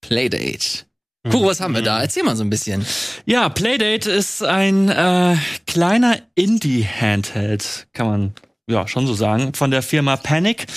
Playdate. Kuro, was haben wir da? Erzähl mal so ein bisschen. Ja, Playdate ist ein äh, kleiner Indie-Handheld, kann man ja schon so sagen, von der Firma Panic.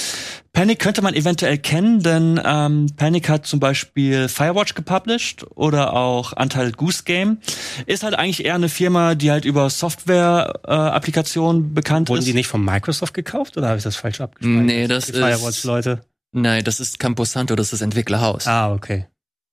Panic könnte man eventuell kennen, denn ähm, Panic hat zum Beispiel Firewatch gepublished oder auch Untitled Goose Game. Ist halt eigentlich eher eine Firma, die halt über Software-Applikationen äh, bekannt Wurden ist. Wurden die nicht von Microsoft gekauft oder habe ich das falsch abgespeichert? Nee, das die ist Firewatch-Leute. Nein, das ist Campo Santo, das ist das Entwicklerhaus. Ah, okay.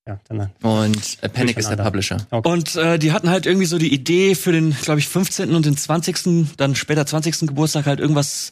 Ja, dann und äh, Panic ist der Publisher. Okay. Und äh, die hatten halt irgendwie so die Idee für den, glaube ich, 15. und den 20., dann später 20. Geburtstag halt irgendwas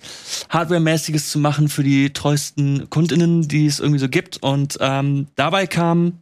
Hardware-mäßiges zu machen für die treuesten KundInnen, die es irgendwie so gibt. Und ähm, dabei kam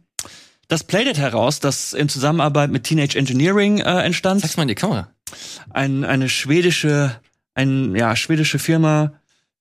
das Playdate heraus, das in Zusammenarbeit mit Teenage Engineering äh, entstand. Sag's mal in die Kamera. Ein, eine schwedische eine ja, schwedische Firma,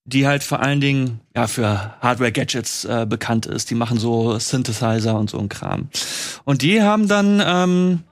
die halt vor allen Dingen ja für Hardware-Gadgets äh, bekannt ist. Die machen so Synthesizer und so ein Kram. Und die haben dann ähm,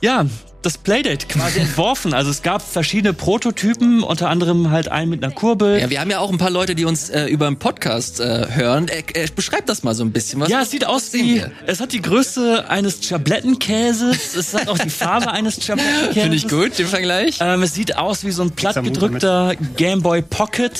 ja das Playdate quasi entworfen. Also es gab verschiedene Prototypen, unter anderem halt einen mit einer Kurbel. Ja, wir haben ja auch ein paar Leute, die uns äh, über einen Podcast äh, hören. Äh, äh, beschreib das mal so ein bisschen. Was ja, es sieht aus wie, es hat die Größe eines Chablettenkäses, es hat auch die Farbe eines Chablettenkäses. Finde ich gut, den Vergleich. Ähm, es sieht aus wie so ein plattgedrückter Game Boy Pocket,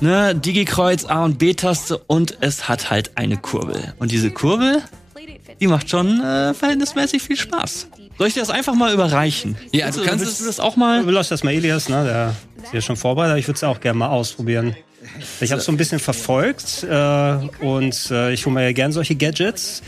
ne, Digi-Kreuz, A und B-Taste und es hat halt eine Kurbel. Und diese Kurbel, die macht schon äh, verhältnismäßig viel Spaß. Soll ich dir das einfach mal überreichen? Ja, du kannst willst du das auch mal? Lass das mal Elias, ne? Der ist hier schon vorbereitet. Ich würde es auch gerne mal ausprobieren. Ich habe es so ein bisschen verfolgt äh, und äh, ich hole mir ja gerne solche Gadgets.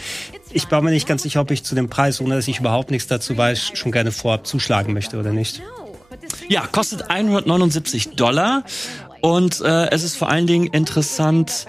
Ich war mir nicht ganz sicher, ob ich zu dem Preis, ohne dass ich überhaupt nichts dazu weiß, schon gerne vorab zuschlagen möchte oder nicht. Ja, kostet 179 Dollar und äh, es ist vor allen Dingen interessant,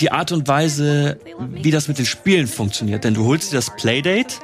die Art und Weise, wie das mit den Spielen funktioniert. Denn du holst dir das Playdate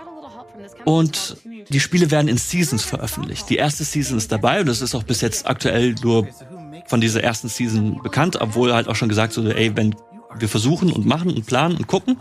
und die Spiele werden in Seasons veröffentlicht. Die erste Season ist dabei und das ist auch bis jetzt aktuell nur von dieser ersten Season bekannt, obwohl halt auch schon gesagt wurde, ey, wenn wir versuchen und machen und planen und gucken.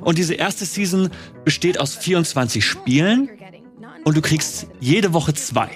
Und diese erste Season besteht aus 24 Spielen und du kriegst jede Woche zwei.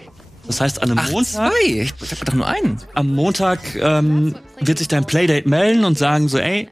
Das heißt, an einem Ach, Montag zwei. Ich hab gedacht nur einen. am Montag ähm, wird sich dein Playdate melden und sagen so, ey,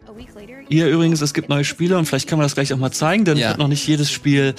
hier übrigens, es gibt neue Spiele und vielleicht können wir das gleich auch mal zeigen, denn Ja. habe noch nicht jedes Spiel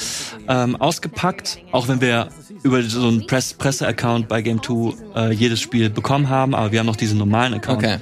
ähm, ausgepackt, auch wenn wir über so einen Press Presse-Account bei Game 2 äh, jedes Spiel bekommen haben, aber wir haben noch diesen normalen Account. Okay.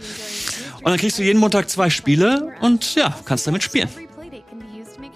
Und dann kriegst du jeden Montag zwei Spiele und ja, kannst damit spielen.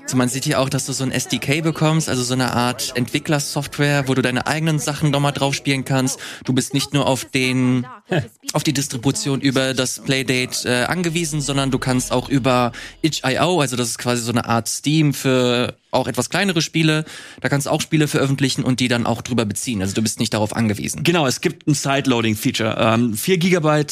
Also man sieht hier auch, dass du so ein SDK bekommst, also so eine Art Entwicklersoftware, wo du deine eigenen Sachen nochmal drauf spielen kannst. Du bist nicht nur auf den, auf die Distribution über das Playdate äh, angewiesen, sondern du kannst auch über itch.io, also das ist quasi so eine Art Steam für auch etwas kleinere Spiele, da kannst du auch Spiele veröffentlichen und die dann auch drüber beziehen. Also du bist nicht darauf angewiesen. Genau, es gibt ein Sideloading-Feature. Ähm, 4 Gigabyte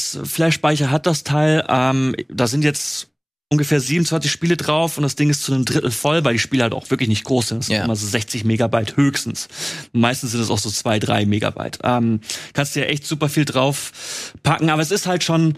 Flash-Speicher hat das Teil. Ähm, da sind jetzt ungefähr 27 Spiele drauf und das Ding ist zu einem Drittel voll, weil die Spiele halt auch wirklich nicht groß sind. Das sind Ja. immer so 60 Megabyte höchstens. Meistens sind es auch so 2, 3 Megabyte. Ähm, kannst dir echt super viel drauf packen, aber es ist halt schon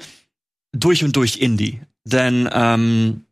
durch und durch Indie. Denn ähm,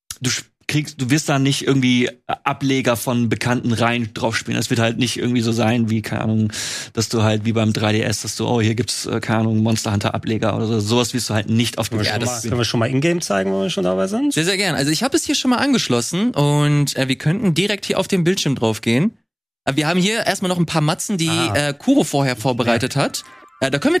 du kriegst, du wirst da nicht irgendwie Ableger von bekannten Reihen drauf spielen. Es wird halt nicht irgendwie so sein, wie, keine Ahnung, dass du halt wie beim 3DS, dass du, oh, hier gibt's, äh, keine Ahnung, Monster Hunter Ableger oder so. Sowas wirst du halt nicht auf dem Können wir, Ja, schon das mal, können wir schon mal Ingame zeigen, wo wir schon dabei sind? Sehr, sehr gern. Also ich habe es hier schon mal angeschlossen und äh, wir könnten direkt hier auf den Bildschirm drauf gehen. Äh, wir haben hier erstmal noch ein paar Matzen, die Ah. äh, Kuro vorher vorbereitet hat. Äh, da können wir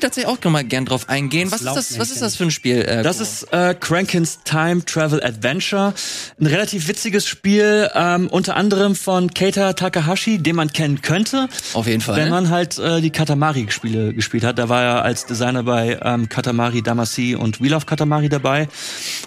tatsächlich auch mal gern drauf eingehen. Was ist das, was ist das für ein Spiel? Äh, Das ist äh, Krankens Time Travel Adventure. Ein relativ witziges Spiel, ähm, unter anderem von Keita Takahashi, den man kennen könnte. auf jeden Fall. Wenn man halt äh, die Katamari-Spiele gespielt hat, da war er als Designer bei ähm, Katamari Damacy und Wheel of Katamari dabei.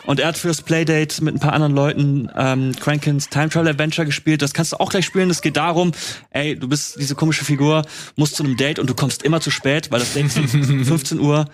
Und er hat fürs Playdate mit ein paar anderen Leuten ähm, Krankens Time Travel Adventure gespielt. Das kannst du auch gleich spielen. Es geht darum, ey, du bist diese komische Figur, musst zu einem Date und du kommst immer zu spät, weil das Date 15 Uhr.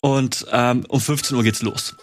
Und ähm, um 15 Uhr geht's los.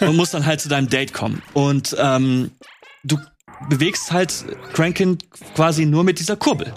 Und musst dann halt zu deinem Date kommen. Und ähm, du bewegst halt Crankin quasi nur mit dieser Kurbel.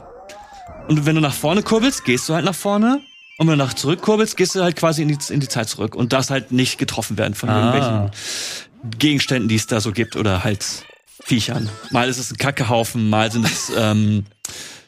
Und wenn du nach vorne kurbelst, gehst du halt nach vorne. Und wenn du nach zurück kurbelst, gehst du halt quasi in die, in die Zeit zurück. Und darfst halt nicht getroffen werden von Ah. irgendwelchen Gegenständen, die es da so gibt. Oder halt Viechern. Mal ist es ein Kackehaufen, mal sind es, ähm,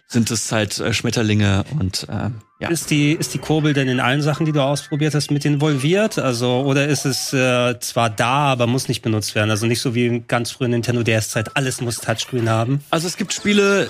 sind es halt äh, Schmetterlinge und ähm, ja. Ist die, ist die Kurbel denn in allen Sachen, die du ausprobiert hast, mit involviert? Also, oder ist es äh, zwar da, aber muss nicht benutzt werden? Also nicht so wie in ganz frühen Nintendo DS-Zeit, alles muss Touchscreen haben. Also es gibt Spiele,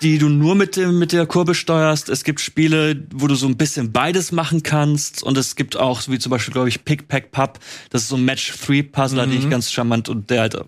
die du nur mit dem mit der Kurbel steuerst. Es gibt Spiele, wo du so ein bisschen beides machen kannst. Und es gibt auch, wie zum Beispiel, glaube ich, Pick Pack Pub. Das ist so ein Match 3 Puzzler, den ich ganz charmant und der halt äh,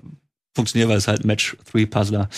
funktioniert, weil es halt Match 3 Puzzler.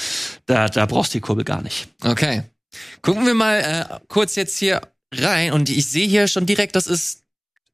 Da, da brauchst du die Kurbel gar nicht. Okay. Gucken wir mal äh, kurz jetzt hier rein und ich sehe hier schon direkt, das ist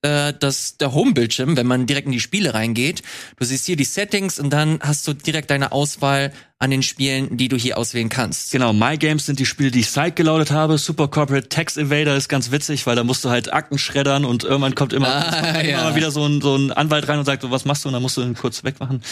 äh, das, der Home-Bildschirm, wenn man direkt in die Spiele reingeht. Du siehst hier die Settings und dann hast du direkt deine Auswahl an den Spielen, die du hier auswählen kannst. Genau, My Games sind die Spiele, die ich side geloadet habe. Super Corporate Tax Evader ist ganz witzig, weil da musst du halt Akten schreddern und irgendwann kommt immer, Ah, kommt immer ja. wieder so ein, so ein Anwalt rein und sagt, so, was machst du? Und dann musst du ihn kurz wegmachen.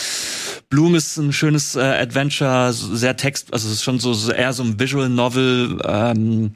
Bloom ist ein schönes äh, Adventure, sehr Text, also es ist schon so, so eher so ein Visual Novel, ähm,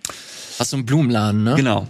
Hast du einen Blumenladen, ne? genau.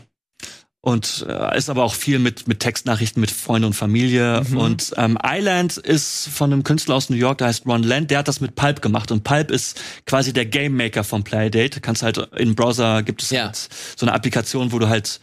Und äh, ist aber auch viel mit mit Textnachrichten mit Freunden und Familie Mhm. und ähm, Island ist von einem Künstler aus New York, der heißt Ron Land, der hat das mit Pulp gemacht und Pulp ist quasi der Game Maker vom Playdate. Kannst halt im Browser gibt es Ja. halt so eine Applikation, wo du halt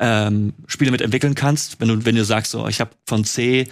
ähm, Spiele mit entwickeln kannst. Wenn du wenn du sagst so, ich habe von C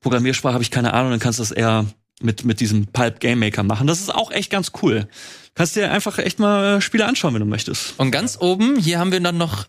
Programmiersprache habe ich keine Ahnung, dann kannst du das eher mit mit diesem Pulp Game Maker machen. Das ist auch echt ganz cool. Kannst dir einfach echt mal äh, Spiele anschauen, wenn du möchtest. Und ganz oben, hier haben wir dann noch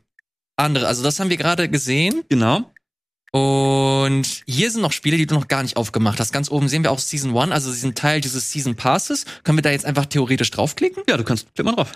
andere. Also das haben wir gerade gesehen. Genau. Und hier sind noch Spiele, die du noch gar nicht aufgemacht hast. Ganz oben sehen wir auch Season 1, also diesen Teil dieses Season Passes. Können wir da jetzt einfach theoretisch draufklicken? Ja, du kannst klick mal drauf.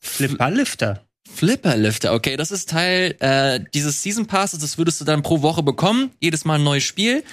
Flipperlifter. Flipperlifter, okay, das ist Teil äh, dieses Season Passes, das würdest du dann pro Woche bekommen, jedes Mal ein neues Spiel.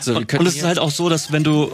So, Und, und es ist halt auch so, dass wenn du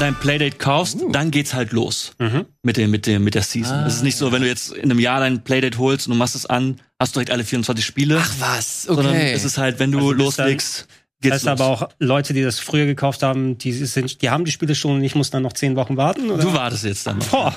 dein Playdate kaufst, Uh. dann geht's halt los Mhm. mit dem mit dem mit der Season. Ah, es ist nicht so, wenn du jetzt in einem Jahr dein Playdate holst und du machst es an, hast du direkt alle 24 Spiele, Ach was, sondern okay. es ist halt, wenn du Also loslegst, geht's Das heißt los. aber auch Leute, die das früher gekauft haben, die sind, die haben die Spiele schon und ich muss dann noch zehn Wochen warten? Oder? du wartest jetzt dann. noch. Boah.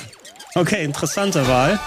Okay, interessante Wahl.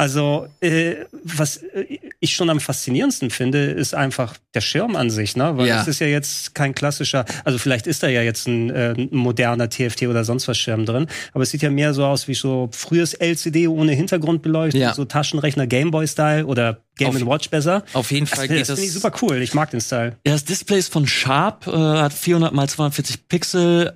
Also, äh, was äh, ich schon am faszinierendsten finde, ist einfach der Schirm an sich, ne? Weil Ja. das ist ja jetzt kein klassischer, also vielleicht ist da ja jetzt ein, äh, moderner TFT oder sonst was Schirm drin, aber es sieht ja mehr so aus wie so frühes LCD ohne Hintergrundbeleuchtung, Ja. so Taschenrechner Gameboy-Style oder Game Auf- Watch besser. Auf jeden Das, Fall das geht finde das. ich super cool. Ich mag den Style. Ja, das Display ist von Sharp, äh, hat 400 mal 240 Pixel,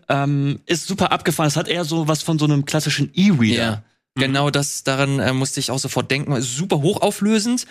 ähm, ist super abgefahren. Es hat eher so was von so einem klassischen E-Reader. Ja. Genau das, daran äh, musste ich auch sofort denken. Ist Super hochauflösend,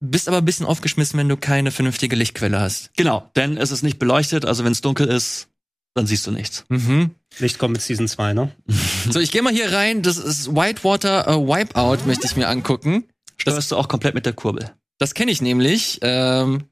bist aber ein bisschen aufgeschmissen, wenn du keine vernünftige Lichtquelle hast. Genau, denn es ist nicht beleuchtet, also wenn es dunkel ist, dann siehst du nichts. Mhm. Licht kommt mit Season 2, ne? So, ich gehe mal hier rein. Das ist Whitewater äh, Wipeout, möchte ich mir angucken. Steuerst du auch komplett mit der Kurbel. Das kenne ich nämlich. Ähm,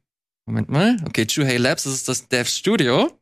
Moment mal. Okay, Chuhei Labs, das ist das Dev Studio.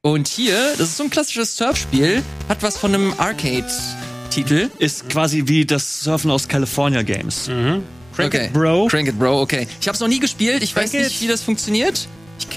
Und hier, das ist so ein klassisches Surfspiel, hat was von einem Arcade-Titel. Ist quasi wie das Surfen aus California Games. Mhm. Crank Okay. it, Bro. Crank it, Bro, okay. Ich habe es noch nie gespielt, ich weiß Crank nicht, it. wie das funktioniert. Ich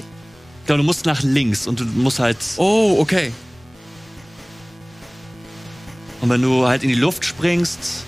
glaube, du musst nach links und du musst halt. oh, okay. Und wenn du halt in die Luft springst.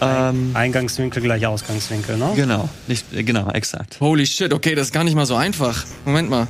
Ähm, Eingangswinkel gleich Ausgangswinkel, ne? genau, nicht, äh, genau, exakt. Holy shit, okay, das ist gar nicht mal so einfach. Moment mal.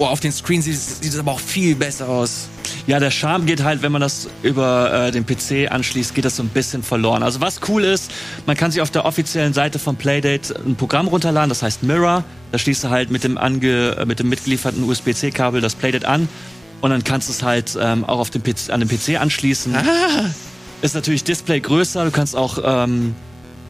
Boah, auf den Screen sieht es sieht es aber auch viel besser aus. Ja, der Charme geht halt, wenn man das über äh, den PC anschließt, geht das so ein bisschen verloren. Also was cool ist, man kann sich auf der offiziellen Seite von Playdate ein Programm runterladen, das heißt Mirror. Da schließt du halt mit dem, ange, äh, mit dem mitgelieferten USB-C-Kabel das Playdate an und dann kannst du es halt ähm, auch auf dem PC, an den PC anschließen. Ah, Ist natürlich Display größer, du kannst auch ähm,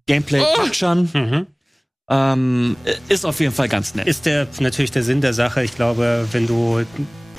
Gameplay Oh. capturen. Mhm. Ähm, ist auf jeden Fall ganz nett. Ist der natürlich der Sinn der Sache. Ich glaube, wenn du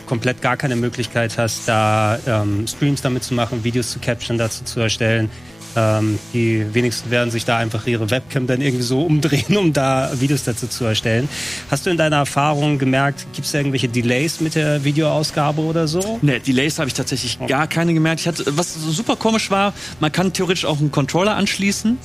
komplett gar keine Möglichkeit hast, da ähm, Streams damit zu machen, Videos zu capturen, dazu zu erstellen, ähm, die wenigsten werden sich da einfach ihre Webcam dann irgendwie so umdrehen, um da Videos dazu zu erstellen. Hast du in deiner Erfahrung gemerkt, gibt es irgendwelche Delays mit der Videoausgabe oder so? Ne, Delays habe ich tatsächlich gar keine gemerkt. Ich hatte, was super komisch war, man kann theoretisch auch einen Controller anschließen.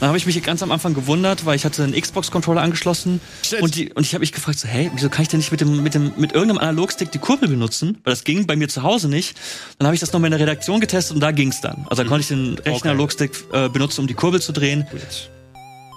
Dann habe ich mich ganz am Anfang gewundert, weil ich hatte einen Xbox-Controller angeschlossen Shit. und, die, und ich habe mich gefragt, so, hey, wieso kann ich denn nicht mit dem mit dem mit irgendeinem Analogstick die Kurbel benutzen? Weil das ging bei mir zu Hause nicht. Dann habe ich das nochmal in der Redaktion getestet und da ging's dann. Also da konnte ich den rechten Okay. Analogstick äh, benutzen, um die Kurbel zu drehen.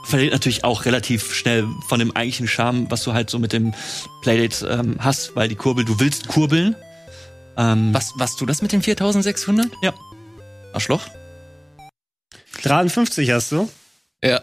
Verliert natürlich auch relativ schnell von dem eigentlichen Charme, was du halt so mit dem Playdate ähm, hast, weil die Kurbel, du willst kurbeln. Ähm, was, was du das mit den 4600? Ja. Arschloch? 53 hast du? Ja.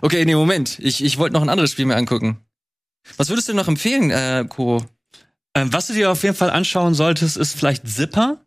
Okay, nee, Moment. Ich, ich wollte noch ein anderes Spiel mir angucken. Was würdest du noch empfehlen, äh, Kuro? Ähm, was du dir auf jeden Fall anschauen solltest, ist vielleicht Zipper.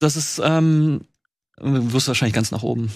Das ist, ähm, du wirst wahrscheinlich ganz nach oben.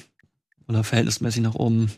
Oder verhältnismäßig nach oben.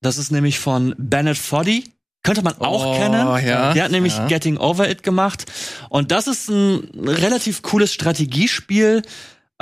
Das ist nämlich von Bennett Foddy. Könnte man auch Oh, kennen. ja. Der hat nämlich Ja. Getting Over It gemacht. Und das ist ein relativ cooles Strategiespiel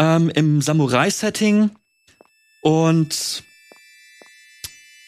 ähm, im Samurai-Setting. Und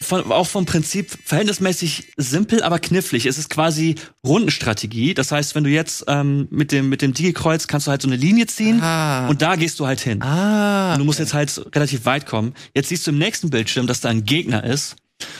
von, auch vom Prinzip verhältnismäßig simpel, aber knifflig. Es ist quasi Rundenstrategie. Das heißt, wenn du jetzt ähm, mit dem mit dem Digi-Kreuz kannst du halt so eine Linie ziehen Ah. und da gehst du halt hin. ah. Und du musst jetzt halt relativ weit kommen. Jetzt siehst du im nächsten Bildschirm, dass da ein Gegner ist.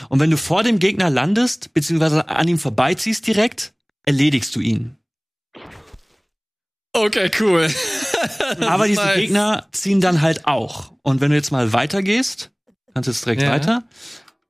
Und wenn du vor dem Gegner landest, beziehungsweise an ihm vorbeiziehst direkt, erledigst du ihn. Okay, cool. Aber diese nice. Gegner ziehen dann halt auch. Und wenn du jetzt mal weitergehst, kannst jetzt direkt Ja. weiter.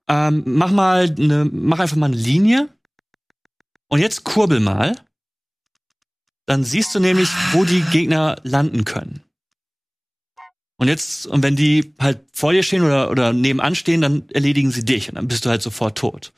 Ähm, mach mal eine, mach einfach mal eine Linie. Und jetzt kurbel mal. Dann siehst du nämlich, wo die Gegner landen können. Und jetzt, und wenn die halt vor dir stehen oder, oder nebenan stehen, dann erledigen sie dich und dann bist du halt sofort tot.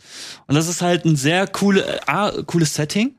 Und das ist halt ein sehr coole, äh, ah, cooles Setting.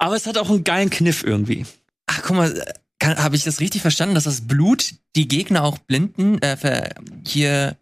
Aber es hat auch einen geilen Kniff irgendwie. Ach, guck mal, habe ich das richtig verstanden, dass das Blut die Gegner auch blinden, äh, hier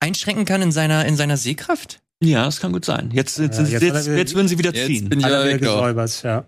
einschränken kann in seiner, in seiner Sehkraft? Ja, das kann gut sein. Jetzt, jetzt, Ja, jetzt, jetzt jetzt, würden sie wieder Jetzt ziehen. bin ich Alle ja wieder weg. auch. gesäubert, ja.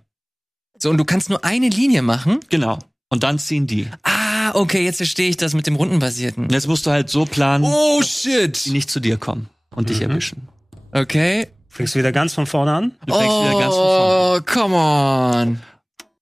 So, und du kannst nur eine Linie machen? Genau. Und dann ziehen die. Ah, okay, jetzt verstehe ich das mit dem Rundenbasierten. Und jetzt musst du halt so planen, Oh, dass die shit. nicht zu dir kommen und dich Mhm. erwischen. Okay. Fängst du wieder ganz von vorne an? Du fängst wieder ganz von vorne. Oh, come on.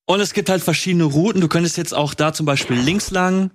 Und es gibt halt verschiedene Routen. Du könntest jetzt auch da zum Beispiel links lang.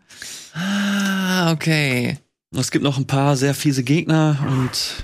Ah, okay. Und es gibt noch ein paar sehr fiese Gegner und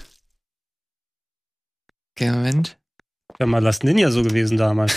Okay, Moment. Ja, mal Last Ninja so gewesen damals.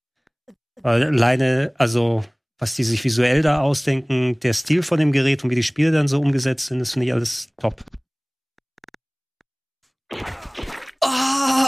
Weil Alleine, also, was die sich visuell da ausdenken, der Stil von dem Gerät und wie die Spiele dann so umgesetzt sind, das finde ich alles top.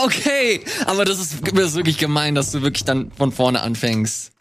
Okay. Aber das ist, das ist wirklich gemein, dass du wirklich dann von vorne anfängst.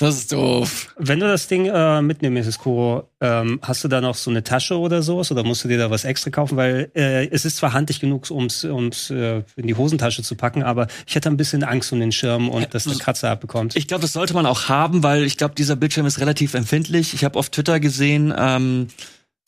Das ist doof. Wenn du das Ding äh, mitnehmen möchtest, Kuro, ähm, hast du da noch so eine Tasche oder sowas oder musst du dir da was extra kaufen? Weil äh, es ist zwar handig genug, ums ums äh, in die Hosentasche zu packen, aber ich hätte ein bisschen Angst um den Schirm und dass der Kratzer abbekommt. ich glaube, das sollte man auch haben, weil ich glaube, dieser Bildschirm ist relativ empfindlich. Ich habe auf Twitter gesehen ähm,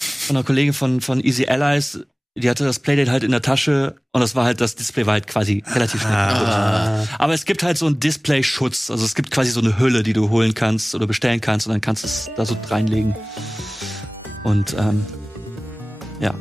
von einer Kollegin von von Easy Allies, die hatte das Playdate halt in der Tasche und das war halt das Display war halt quasi relativ schnell ah. Aber es gibt halt so einen Display-Schutz. Also es gibt quasi so eine Hülle, die du holen kannst oder bestellen kannst und dann kannst du es da so reinlegen. Und ähm, ja.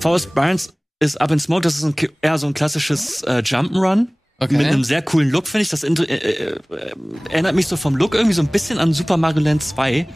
Forrest Burns ist Up in Smoke, das ist ein, eher so ein klassisches äh, Jump'n'Run. Okay. Mit einem sehr coolen Look, finde ich. Das äh, äh, äh, erinnert mich so vom Look irgendwie so ein bisschen an Super Mario Land 2.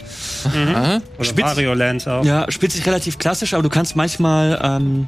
Aha. Oder Spitz- Mario Land auch. Ja, spielt sich relativ klassisch, aber du kannst manchmal ähm,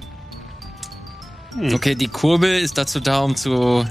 Okay, die Kurbel ist dazu da, um zu.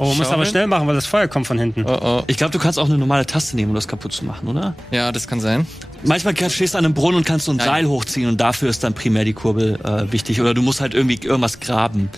Oh, man muss aber schnell machen, weil das Feuer kommt von hinten. Oh, oh. ich glaube, du kannst auch eine normale Taste nehmen, um das kaputt zu machen, oder? Ja, das kann sein. Manchmal stehst du an einem Brunnen und kannst so ein Nein. Seil hochziehen und dafür ist dann primär die Kurbel äh, wichtig. Oder du musst halt irgendwie irgendwas graben.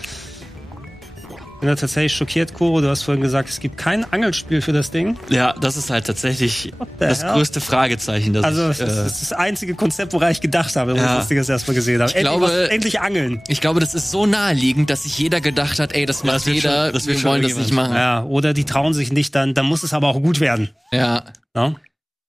Ich bin da tatsächlich schockiert, Kuro. Du hast vorhin gesagt, es gibt kein Angelspiel für das Ding. Ja, das ist halt tatsächlich the das hell? größte Fragezeichen. Das Also, ich, das äh, ist das einzige Konzept, woran ich gedacht habe, wo Ja. ich das Ding das erstmal gesehen habe. Ich endlich, glaube- was, endlich angeln. Ich glaube, das ist so naheliegend, dass sich jeder gedacht hat, ey, das macht das jeder, schon- das wir schon wollen das nicht machen. Ja, oder die trauen sich nicht, dann, dann muss es aber auch gut werden. Ja. Ja?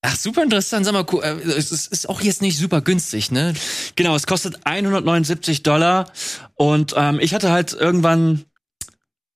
Ach, super interessant. Sag mal, äh, es ist, ist auch jetzt nicht super günstig, ne? genau, es kostet 179 Dollar. Und ähm, ich hatte halt irgendwann,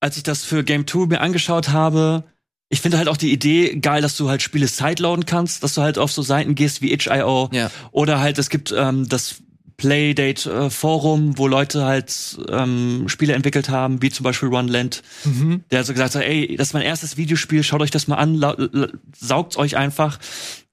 als ich das für Game 2 mir angeschaut habe, ich finde halt auch die Idee geil, dass du halt Spiele sideloaden kannst, dass du halt auf so Seiten gehst wie itch.io Ja. Oder halt, es gibt ähm, das Playdate-Forum, wo Leute halt ähm, Spiele entwickelt haben, wie zum Beispiel One Land, Mhm. der so gesagt hat, ey, das ist mein erstes Videospiel, schaut euch das mal an, saugt's euch einfach.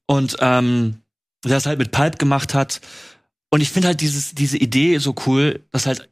Und ähm, der das halt mit Pulp gemacht hat. Und ich finde halt dieses, diese Idee so cool, dass halt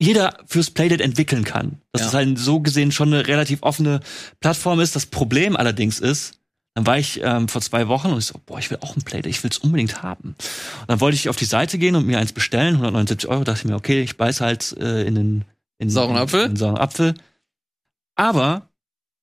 jeder fürs Playdate entwickeln kann. Dass Ja. es halt so gesehen schon eine relativ offene Plattform ist. Das Problem allerdings ist, dann war ich ähm, vor zwei Wochen und ich so, boah, ich will auch ein Playdate, ich will es unbedingt haben. Und dann wollte ich auf die Seite gehen und mir eins bestellen, 179 Euro, dachte ich mir, okay, ich beiß halt äh, in den in, Sauren Apfel? In, in sauren Apfel. Aber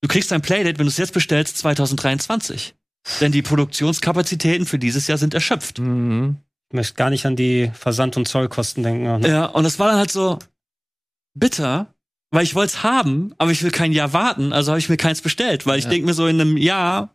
du kriegst dein Playdate, wenn du es jetzt bestellst, 2023. Denn die Produktionskapazitäten für dieses Jahr sind erschöpft. Mhm. Ich möchte gar nicht an die Versand- und Zollkosten denken. Ja, und das war dann halt so bitter, weil ich wollte es haben, aber ich will kein Jahr warten, also habe ich mir keins bestellt, weil ich Ja. denk mir so in einem Jahr,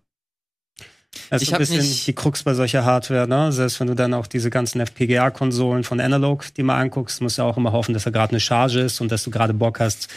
Das ist Ich ein bisschen nicht- die Krux bei solcher Hardware, ne? Selbst wenn du dann auch diese ganzen FPGA-Konsolen von Analog, die mal anguckst, musst du auch immer hoffen, dass da gerade eine Charge ist und dass du gerade Bock hast,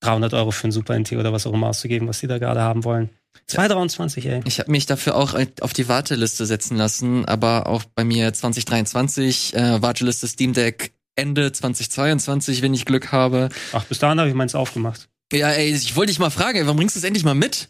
300 Euro für ein Super NT oder was auch immer auszugeben, was die da gerade haben wollen. 2,23, ey. Ich habe mich dafür auch auf die Warteliste setzen lassen, aber auch bei mir 2023, äh, Warteliste Steam Deck Ende 2022, wenn ich Glück habe. Ach, bis dahin habe ich meins aufgemacht. Ja, ey, ich wollte dich mal fragen, ey, warum bringst du es endlich mal mit?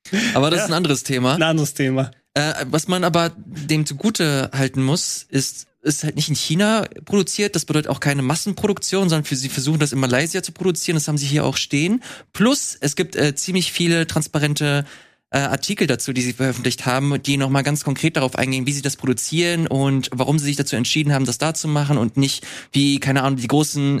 Aber das Ja. ist ein anderes Thema. Ein anderes Thema. Äh, was man aber dem zugute halten muss, ist, ist halt nicht in China produziert. Das bedeutet auch keine Massenproduktion, sondern für sie versuchen das in Malaysia zu produzieren. Das haben sie hier auch stehen. Plus, es gibt äh, ziemlich viele transparente äh, Artikel dazu, die sie veröffentlicht haben, die nochmal ganz konkret darauf eingehen, wie sie das produzieren und warum sie sich dazu entschieden haben, das da zu machen und nicht wie, keine Ahnung, die großen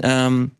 ähm,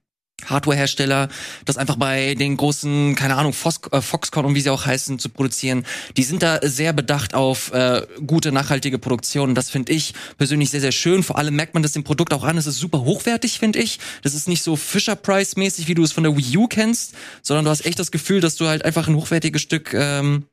Hardware-Hersteller, das einfach bei den großen, keine Ahnung, Fox, äh, Foxconn und wie sie auch heißen, zu produzieren. Die sind da sehr bedacht auf äh, gute, nachhaltige Produktion. Das finde ich persönlich sehr, sehr schön. Vor allem merkt man das dem Produkt auch an. Es ist super hochwertig, finde ich. Das ist nicht so Fisher-Price-mäßig, wie du es von der Wii U kennst, sondern du hast echt das Gefühl, dass du halt einfach ein hochwertiges Stück ähm,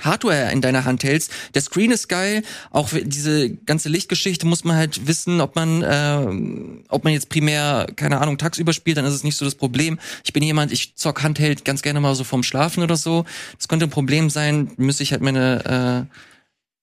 Hardware in deiner Hand hältst. Der Screen ist geil. Auch diese ganze Lichtgeschichte muss man halt wissen, ob man, äh, ob man jetzt primär, keine Ahnung, tagsüber spielt, dann ist es nicht so das Problem. Ich bin jemand, ich zock Handheld ganz gerne mal so vorm Schlafen oder so. Das könnte ein Problem sein. Müsste ich halt meine, äh,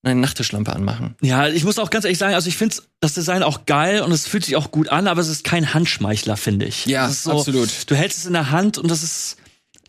eine Nachttischlampe anmachen. Ja, ich muss auch ganz ehrlich sagen, also ich finde das Design auch geil und es fühlt sich auch gut an, aber es ist kein Handschmeichler, finde ich. Ja, so, absolut. Du hältst es in der Hand und das ist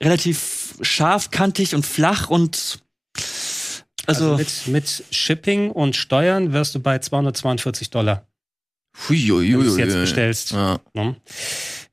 relativ scharfkantig und flach und also, also mit, mit Shipping und Steuern wirst du bei 242 Dollar. Huiuiui. Wenn du es jetzt bestellst. Ja. Ne?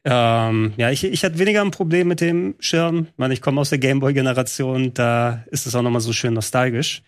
Ähm, ja, ich, ich hatte weniger ein Problem mit dem Schirm. Ich meine, ich komme aus der Gameboy-Generation, da ist es auch nochmal so schön nostalgisch.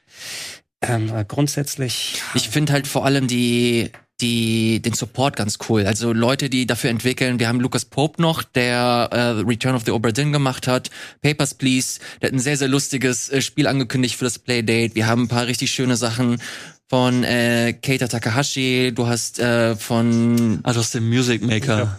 Ähm, grundsätzlich. Ich finde halt vor allem die, die, den Support ganz cool. Also Leute, die dafür entwickeln. Wir haben Lucas Pope noch, der äh, Return of the Obra Dinn gemacht hat. Papers, Please. Der hat ein sehr, sehr lustiges äh, Spiel angekündigt für das Playdate. Wir haben ein paar richtig schöne Sachen von äh, Keita Takahashi, du hast äh, von also aus dem Music Maker.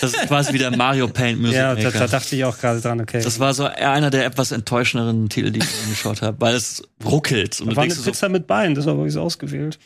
Das ist quasi wie der Mario Paint Music ja, Maker. Ja, da, da, dachte ich auch gerade dran, okay. Das war so einer der etwas enttäuschenderen Titel, die ich angeschaut habe, weil es ruckelt. Und da war eine Pizza so, mit Beinen, das war wirklich so ausgewählt.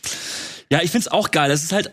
Ja, ich find's auch geil. Es ist halt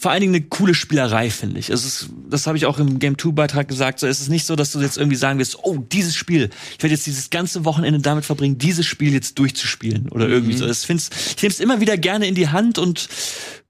vor allen Dingen eine coole Spielerei, finde ich. Es ist, das habe ich auch im Game 2 Beitrag gesagt. So, es ist nicht so, dass du jetzt irgendwie sagen wirst, oh, dieses Spiel, ich werde jetzt dieses ganze Wochenende damit verbringen, dieses Spiel jetzt durchzuspielen oder irgendwie mhm. so. Ich find's, ich nehme es immer wieder gerne in die Hand und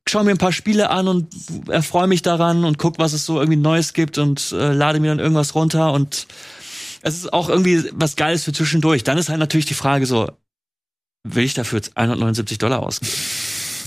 schaue mir ein paar Spiele an und erfreue mich daran und guck, was es so irgendwie Neues gibt und äh, lade mir dann irgendwas runter und es ist auch irgendwie was Geiles für zwischendurch. Dann ist halt natürlich die Frage so, will ich dafür jetzt 179 Dollar ausgeben?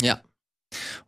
Ja.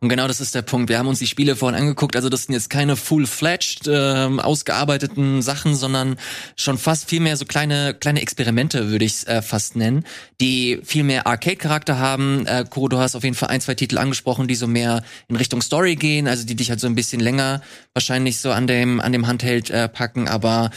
Und genau das ist der Punkt. Wir haben uns die Spiele vorhin angeguckt. Also das sind jetzt keine full-fledged äh, ausgearbeiteten Sachen, sondern schon fast viel mehr so kleine kleine Experimente würde ich äh, fast nennen, die viel mehr Arcade-Charakter haben. Äh, Kuro, du hast auf jeden Fall ein, zwei Titel angesprochen, die so mehr in Richtung Story gehen, also die dich halt so ein bisschen länger wahrscheinlich so an dem an dem Handheld äh, packen, aber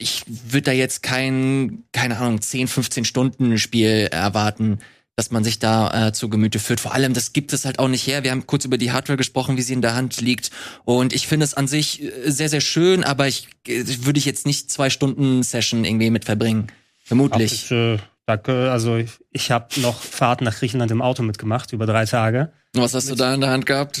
ich würde da jetzt kein, keine Ahnung, 10, 15 Stunden Spiel erwarten dass man sich da äh, zu Gemüte führt. Vor allem, das gibt es halt auch nicht her. Wir haben kurz über die Hardware gesprochen, wie sie in der Hand liegt. Und ich finde es an sich äh, sehr, sehr schön, aber ich äh, würde ich jetzt nicht zwei Stunden Session irgendwie mit verbringen. Vermutlich. Ich, äh, danke. Also ich, ich habe noch Fahrt nach Griechenland im Auto mitgemacht, über drei Tage. Was hast du da in der Hand gehabt?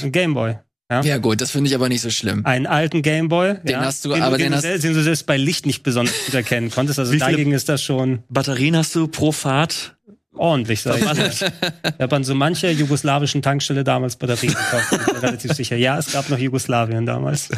Ein Gameboy. Ja, ja gut, das finde ich aber nicht so schlimm. Einen alten Gameboy. Den ja, hast du, den, aber den, den, hast den du selbst bei Licht nicht besonders gut erkennen konntest. Also dagegen ist das schon. Batterien hast du pro Fahrt? Ordentlich, sag ich. Ich habe an so mancher jugoslawischen Tankstelle damals Batterien gekauft. Bin mir relativ sicher. Ja, es gab noch Jugoslawien damals.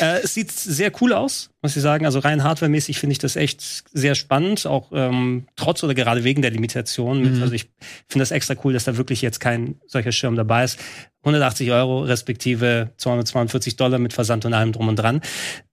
Äh, es sieht sehr cool aus, muss ich sagen. Also rein hardwaremäßig finde ich das echt sehr spannend, auch ähm, trotz oder gerade wegen der Limitation. Mhm. Also ich finde das extra cool, dass da wirklich jetzt kein solcher Schirm dabei ist. 180 Euro respektive 242 Dollar mit Versand und allem drum und dran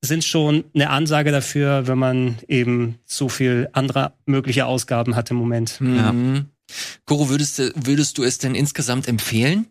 sind schon eine Ansage dafür, wenn man eben so viel andere mögliche Ausgaben hat im Moment. Mhm. Ja. Goro, würdest, würdest du es denn insgesamt empfehlen?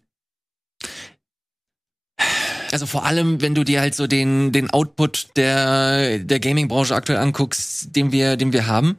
Also vor allem, wenn du dir halt so den, den Output der, der Gaming-Branche aktuell anguckst, den wir, den wir haben.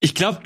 Ich glaube,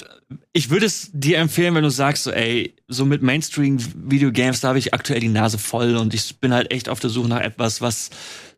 ich würde es dir empfehlen, wenn du sagst, so, ey, so mit Mainstream-Videogames, da habe ich aktuell die Nase voll und ich bin halt echt auf der Suche nach etwas, was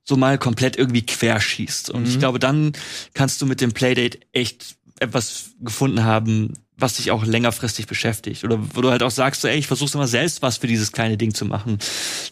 so mal komplett irgendwie querschießt. Und mhm. ich glaube, dann kannst du mit dem Playdate echt etwas gefunden haben, was dich auch längerfristig beschäftigt. Oder wo du halt auch sagst, so, ey, ich versuch's immer selbst was für dieses kleine Ding zu machen.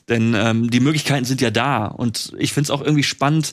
Denn ähm, die Möglichkeiten sind ja da. Und ich find's auch irgendwie spannend,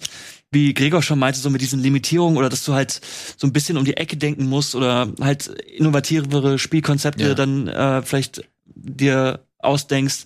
wie Gregor schon meinte, so mit diesen Limitierungen oder dass du halt so ein bisschen um die Ecke denken musst oder halt innovativere Spielkonzepte ja. dann äh, vielleicht dir ausdenkst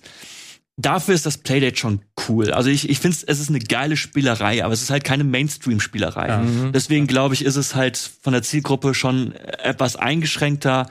dafür ist das Playdate schon cool. Also ich, ich finde es ist eine geile Spielerei, aber es ist halt keine Mainstream-Spielerei. Ja. Mhm. Deswegen glaube ich, ist es halt von der Zielgruppe schon etwas eingeschränkter.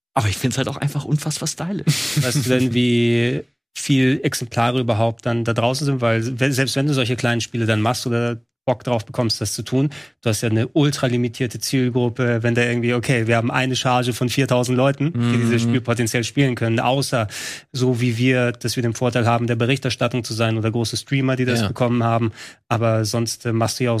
Aber ich finde es halt auch einfach unfassbar stylisch. Weißt du denn, wie viel Exemplare überhaupt dann da draußen sind, weil selbst wenn du solche kleinen Spiele dann machst oder Bock drauf bekommst, das zu tun. Du hast ja eine ultra limitierte Zielgruppe, wenn da irgendwie, okay, wir haben eine Charge von 4000 Leuten, die mhm. dieses Spiel potenziell spielen können, außer so wie wir, dass wir den Vorteil haben, der Berichterstattung zu sein oder große Streamer, die das ja. bekommen haben. Aber sonst äh, machst du ja auch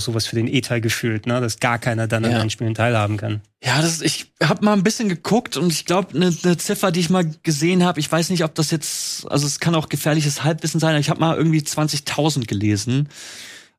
sowas für den E-Teil gefühlt, ne? dass gar keiner dann ja. an den Spielen teilhaben kann. Ja, das, ich habe mal ein bisschen geguckt und ich glaube, eine ne Ziffer, die ich mal gesehen habe, ich weiß nicht, ob das jetzt, also es kann auch gefährliches Halbwissen sein, ich habe mal irgendwie 20.000 gelesen.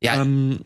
Ja, ähm,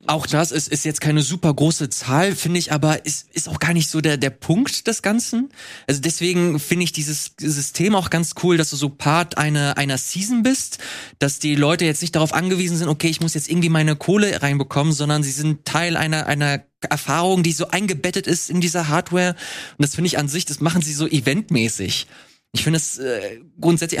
auch das ist, ist jetzt keine super große Zahl, finde ich, aber ist, ist auch gar nicht so der, der Punkt des Ganzen. Also deswegen finde ich dieses System auch ganz cool, dass du so Part einer, einer Season bist, dass die Leute jetzt nicht darauf angewiesen sind, okay, ich muss jetzt irgendwie meine Kohle reinbekommen, sondern sie sind Teil einer, einer Erfahrung, die so eingebettet ist in dieser Hardware. Und das finde ich an sich, das machen sie so eventmäßig. Ich finde es äh, grundsätzlich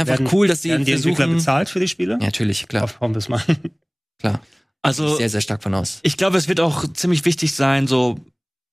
einfach werden, cool, dass sie werden die versuchen, Entwickler bezahlt für die Spiele? Ja, natürlich, klar. Es mal. Klar. Also sehr, sehr stark von aus. Ich glaube, es wird auch ziemlich wichtig sein, so,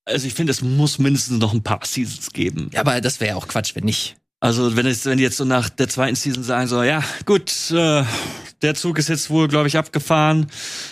also ich finde, es muss mindestens noch ein paar Seasons geben. Ja, aber das wäre auch Quatsch, wenn nicht. Also wenn es, wenn die jetzt so nach der zweiten Season sagen so, ja, gut, äh, der Zug ist jetzt wohl, glaube ich, abgefahren,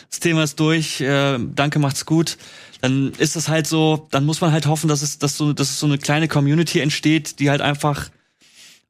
das Thema ist durch, äh, danke, macht's gut, dann ist das halt so, dann muss man halt hoffen, dass es, dass so, dass es so eine kleine Community entsteht, die halt einfach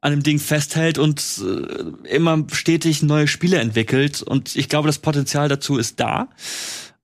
an dem Ding festhält und äh, immer stetig neue Spiele entwickelt. Und ich glaube, das Potenzial dazu ist da.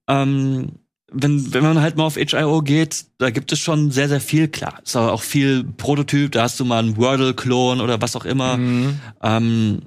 Ähm, wenn, wenn man halt mal auf HIO geht, da gibt es schon sehr, sehr viel, klar. Ist aber auch viel Prototyp, da hast du mal einen Wordle-Klon oder was auch immer. Mhm. Ähm,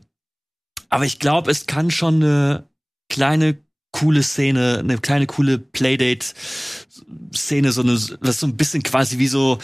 aber ich glaube, es kann schon eine kleine coole Szene, eine kleine coole Playdate-Szene, so eine, das ist so ein bisschen quasi wie so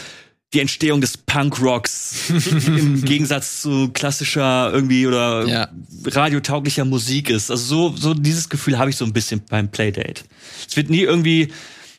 die Entstehung des Punkrocks im Gegensatz zu klassischer irgendwie oder ja. radiotauglicher Musik ist. Also so, so dieses Gefühl habe ich so ein bisschen beim Playdate. Es wird nie irgendwie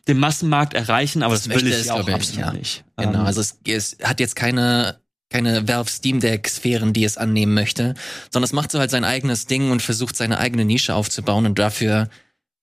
den Massenmarkt erreichen, aber das, das will ich auch absolut ja. nicht. Genau, um, also es, es hat jetzt keine keine Valve Steam Deck Sphären, die es annehmen möchte, sondern es macht so halt sein eigenes Ding und versucht seine eigene Nische aufzubauen und dafür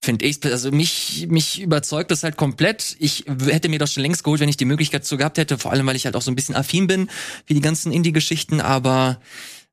finde ich. Also mich, mich überzeugt das halt komplett. Ich hätte mir das schon längst geholt, wenn ich die Möglichkeit zu gehabt hätte, vor allem weil ich halt auch so ein bisschen affin bin wie die ganzen Indie-Geschichten, aber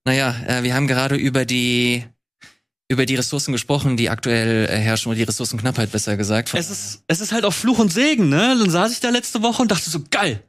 naja, äh, wir haben gerade über die über die Ressourcen gesprochen, die aktuell äh, herrschen, oder die Ressourcenknappheit besser gesagt. Es ist, es ist halt auch Fluch und Segen, ne? Dann saß ich da letzte Woche und dachte so, geil,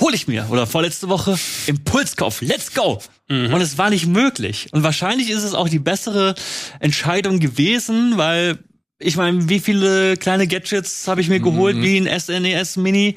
hol ich mir. Oder vorletzte Woche, Impulskauf, let's go. Mhm. Und es war nicht möglich. Und wahrscheinlich ist es auch die bessere Entscheidung gewesen, weil ich meine, wie viele kleine Gadgets habe ich mir geholt, mhm. wie ein SNES e Mini,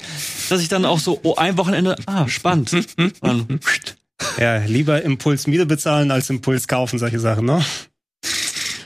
dass ich dann auch so oh, ein Wochenende, ah, spannend. dann, ja, lieber Impuls Miete bezahlen als Impuls kaufen, solche Sachen, ne?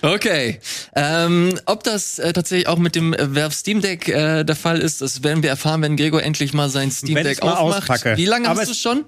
Okay. Ähm, ob das äh, tatsächlich auch mit dem äh, Werf Steam Deck äh, der Fall ist, das werden wir erfahren, wenn Gregor endlich mal sein Steam Deck aufmacht. Auspacke. Wie lange Aber hast du schon?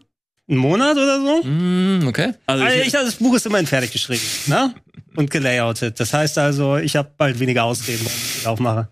Einen Monat oder so? Mm, okay. Also, also ich, das Buch ist immerhin fertig geschrieben, ne? Und gelayoutet. Das heißt also, ich habe bald weniger Ausreden, wenn ich es aufmache.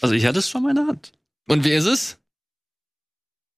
Also ich hatte es schon mal in der Hand. Und wie ist es?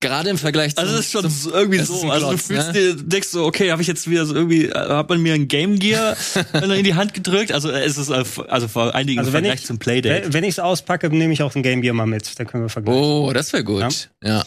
Gerade im Vergleich zu. Also es ist schon zum, irgendwie so. Klotz, also du fühlst ne? dir, denkst so, okay, habe ich jetzt wieder so irgendwie, hat man mir ein Game Gear in die Hand gedrückt? Also es ist also vor einigen also im Vergleich ich, zum Playdate. Wenn ich es auspacke, nehme ich auch ein Game Gear mal mit. Da können wir vergleichen. Oh, das wäre gut. Ja. ja.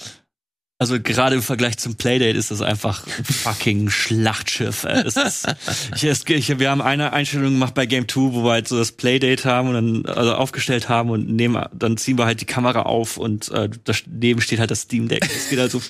Also gerade im Vergleich zum Playdate ist das einfach ein fucking Schlachtschiff. Ist, ich, ich, wir haben eine Einstellung gemacht bei Game 2, wo wir halt so das Playdate haben und dann also aufgestellt haben und nehmen, dann ziehen wir halt die Kamera auf und äh, daneben steht halt das Steam Deck. Es geht halt so,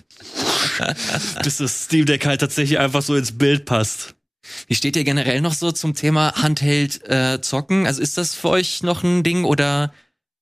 bis das Steam Deck halt tatsächlich einfach so ins Bild passt. Wie steht ihr generell noch so zum Thema Handheld äh, zocken? Also ist das für euch noch ein Ding oder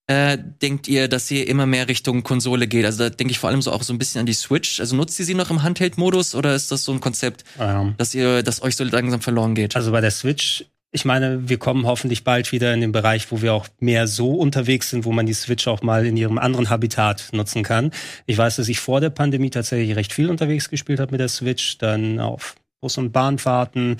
äh, denkt ihr, dass ihr immer mehr Richtung Konsole geht? Also da denke ich vor allem so auch so ein bisschen an die Switch. Also nutzt ihr sie noch im Handheld-Modus oder ist das so ein Konzept, ja. dass ihr, dass euch so langsam verloren geht? Also bei der Switch ich meine, wir kommen hoffentlich bald wieder in den Bereich, wo wir auch mehr so unterwegs sind, wo man die Switch auch mal in ihrem anderen Habitat nutzen kann. Ich weiß, dass ich vor der Pandemie tatsächlich recht viel unterwegs gespielt habe mit der Switch, dann auf Bus- und Bahnfahrten,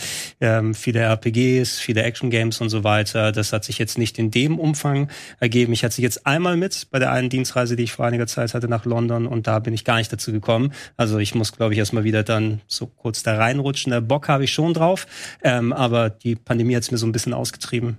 ähm, viele RPGs, viele Action-Games und so weiter. Das hat sich jetzt nicht in dem Umfang ergeben. Ich hatte sie jetzt einmal mit bei der einen Dienstreise, die ich vor einiger Zeit hatte nach London und da bin ich gar nicht dazu gekommen. Also ich muss, glaube ich, erstmal wieder dann so kurz da reinrutschen. Der Bock habe ich schon drauf, ähm, aber die Pandemie hat es mir so ein bisschen ausgetrieben.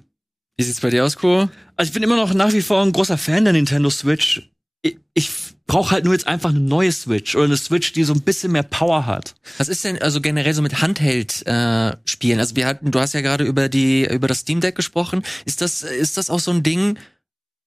Wie sieht's bei dir aus, Kuro? Also ich bin immer noch nach wie vor ein großer Fan der Nintendo Switch ich, ich brauche halt nur jetzt einfach eine neue Switch oder eine Switch, die so ein bisschen mehr Power hat. Was ist denn also generell so mit Handheld-Spielen? Äh, also wir hatten, du hast ja gerade über die über das Steam Deck gesprochen. Ist das ist das auch so ein Ding,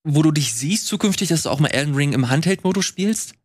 wo du dich siehst zukünftig, dass du auch mal Elden Ring im Handheld-Modus spielst?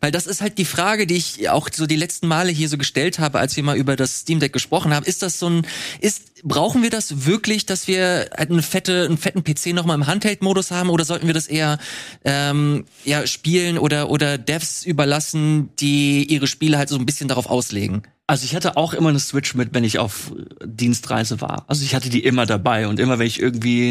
Weil das ist halt die Frage, die ich auch so die letzten Male hier so gestellt habe, als wir mal über das Steam Deck gesprochen haben. Ist das so ein, ist, brauchen wir das wirklich, dass wir eine fette, einen fetten PC nochmal im Handheld-Modus haben oder sollten wir das eher, ähm, ja, spielen oder, oder Devs überlassen, die ihre Spiele halt so ein bisschen darauf auslegen? Also ich hatte auch immer eine Switch mit, wenn ich auf Dienstreise war. Also ich hatte die immer dabei und immer, wenn ich irgendwie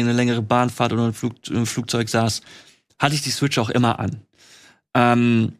eine längere Bahnfahrt oder ein, Flug, Flugzeug saß, hatte ich die Switch auch immer an. Ähm,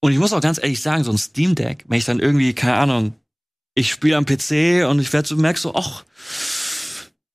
und ich muss auch ganz ehrlich sagen, so ein Steam Deck, wenn ich dann irgendwie, keine Ahnung, ich spiele am PC und ich werde so, merk so, ach,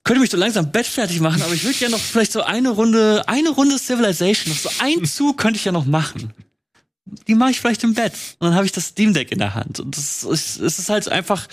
könnte mich so langsam Bett fertig machen, aber ich würde ja noch vielleicht so eine Runde, eine Runde Civilization, noch so ein Zug könnte ich ja noch machen. Die mache ich vielleicht im Bett. Und dann habe ich das Steam Deck in der Hand. Und das ist, es ist halt einfach,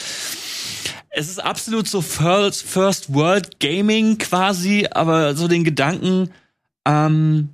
es ist absolut so First, First World Gaming quasi, aber so den Gedanken, ähm,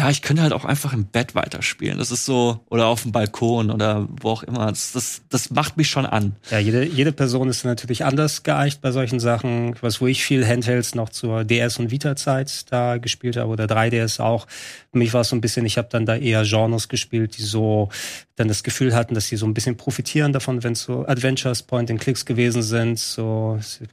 ja, ich könnte halt auch einfach im Bett weiterspielen. Das ist so, oder auf dem Balkon oder wo auch immer. Das, das, das macht mich schon an. Ja, jede, jede Person ist natürlich anders geeicht bei solchen Sachen. Was, wo ich viel Handhelds noch zur DS- und Vita-Zeit da gespielt habe oder 3DS auch. Für mich war es so ein bisschen, ich habe dann da eher Genres gespielt, die so dann das Gefühl hatten, dass sie so ein bisschen profitieren davon, wenn so Adventures, Point-and-Clicks gewesen sind. So, ich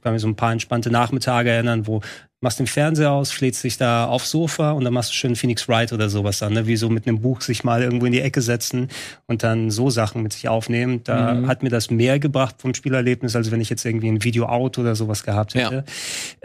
kann mich so ein paar entspannte Nachmittage erinnern, wo machst den Fernseher aus, schlägst dich da aufs Sofa und dann machst du schön Phoenix Wright oder sowas dann, ne? wie so mit einem Buch sich mal irgendwo in die Ecke setzen und dann so Sachen mit sich aufnehmen. Da mhm. hat mir das mehr gebracht vom Spielerlebnis, als wenn ich jetzt irgendwie ein Video-Out oder sowas gehabt hätte.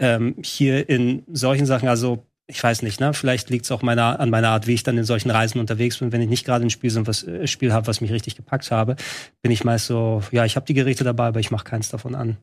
Ja. Ähm, hier in solchen Sachen, also ich weiß nicht, ne? Vielleicht liegt es auch meiner, an meiner Art, wie ich dann in solchen Reisen unterwegs bin. Wenn ich nicht gerade ein Spiel, so was, äh, Spiel habe, was mich richtig gepackt habe, bin ich meist so, ja, ich habe die Geräte dabei, aber ich mache keins davon an.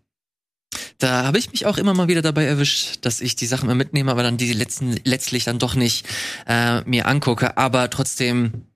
Da habe ich mich auch immer mal wieder dabei erwischt, dass ich die Sachen mal mitnehme, aber dann die letzten letztlich dann doch nicht äh, mir angucke. Aber trotzdem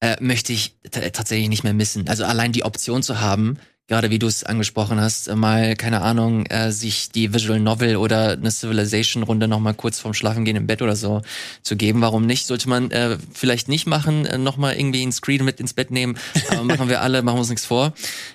äh, möchte ich tatsächlich nicht mehr missen. Also allein die Option zu haben, gerade wie du es angesprochen hast, äh, mal, keine Ahnung, äh, sich die Visual Novel oder eine Civilization-Runde noch mal kurz vorm Schlafengehen im Bett oder so zu geben. Warum nicht? Sollte man äh, vielleicht nicht machen, äh, noch mal irgendwie ein Screen mit ins Bett nehmen. Aber machen wir alle, machen wir uns nichts vor.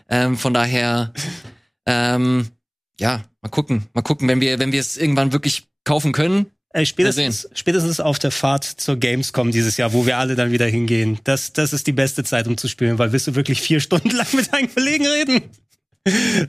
Ähm, von daher, ähm, ja, mal gucken, mal gucken, wenn wir, wenn wir es irgendwann wirklich kaufen können. Ey, spätestens, spätestens auf der Fahrt zur Gamescom dieses Jahr, wo wir alle dann wieder hingehen. Das, das ist die beste Zeit, um zu spielen, weil willst du wirklich vier Stunden lang mit deinen Kollegen reden?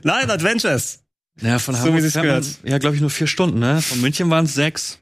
Nein, Adventures. Ja, von so Hamburg man, ja, glaube ich, nur vier Stunden, ne? Von München waren es sechs.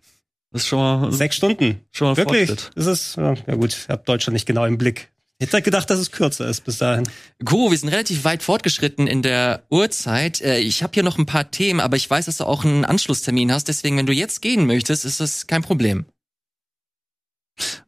Das ist schon mal. Sechs Stunden. Schon mal Wirklich? Fortschritt. Ist, ja gut, ich habe Deutschland nicht genau im Blick. Ich hätte gedacht, dass es kürzer ist bis dahin. Cool, wir sind relativ weit fortgeschritten in der Uhrzeit. Äh, ich habe hier noch ein paar Themen, aber ich weiß, dass du auch einen Anschlusstermin hast. Deswegen, wenn du jetzt gehen möchtest, ist das kein Problem.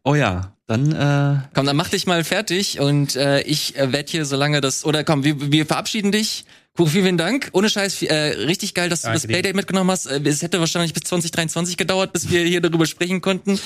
Oh ja, dann äh komm, dann mach dich mal fertig und äh, ich äh, werde hier, solange das oder komm, wir, wir verabschieden dich. Cool, vielen, vielen Dank. Ohne Scheiß, äh, richtig geil, dass Danke du das Playdate mitgenommen hast. Äh, es hätte wahrscheinlich bis 2023 gedauert, bis wir hier darüber sprechen konnten.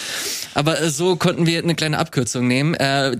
Aber äh, so konnten wir eine kleine Abkürzung nehmen. Äh,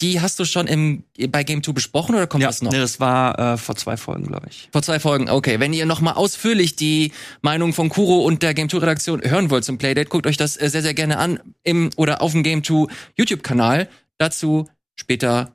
die hast du schon im, bei Game 2 besprochen oder kommt ja, das noch? Nee, das war äh, vor zwei Folgen, glaube ich. Vor zwei Folgen, okay. Wenn ihr noch mal ausführlich die Meinung von Kuro und der Game 2 Redaktion hören wollt zum Playdate, guckt euch das äh, sehr, sehr gerne an im oder auf dem Game 2 YouTube-Kanal. Dazu später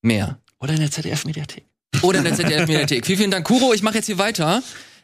mehr. Oder in der ZDF-Mediathek. Oder in der ZDF-Mediathek. vielen, vielen Dank, Kuro. Ich mache jetzt hier weiter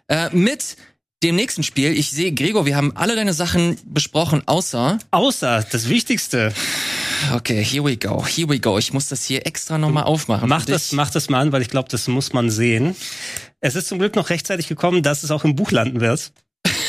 äh, mit dem nächsten Spiel. Ich sehe, Gregor, wir haben alle deine Sachen besprochen, außer... Außer das Wichtigste. Okay, here we go, here we go. Ich muss das hier extra nochmal aufmachen. Mach das, mach das mal an, weil ich glaube, das muss man sehen. Es ist zum Glück noch rechtzeitig gekommen, dass es auch im Buch landen wird.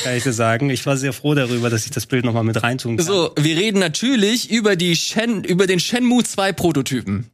Kann ich dir sagen. Ich war sehr froh darüber, dass ich das Bild nochmal mit reintun kann. So, wir reden natürlich über die Shen, über den Shenmue 2 Prototypen.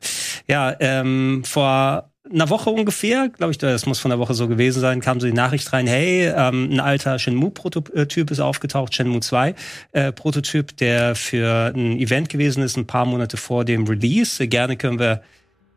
Ja, ähm, vor einer Woche ungefähr, glaube ich, das muss von der Woche so gewesen sein, kam so die Nachricht rein, hey, ähm, ein alter Shenmue-Prototyp ist aufgetaucht, Shenmue 2 äh, Prototyp, der für ein Event gewesen ist, ein paar Monate vor dem Release. Gerne können wir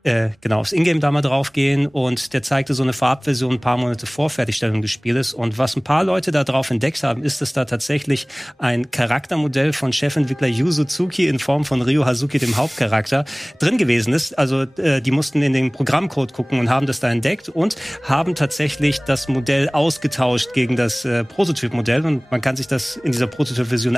äh, genau, aufs Ingame da mal draufgehen und der zeigte so eine Farbversion ein paar Monate vor Fertigstellung des Spieles. Und was ein paar Leute da drauf entdeckt haben, ist, dass da tatsächlich ein Charaktermodell von Chefentwickler Yu Suzuki in Form von Ryo Hazuki, dem Hauptcharakter, drin gewesen ist. Also äh, die mussten in den Programmcode gucken und haben das da entdeckt und haben tatsächlich das Modell ausgetauscht gegen das äh, Prototypmodell. Und man kann sich das in dieser Prototyp-Version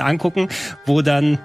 angucken, wo dann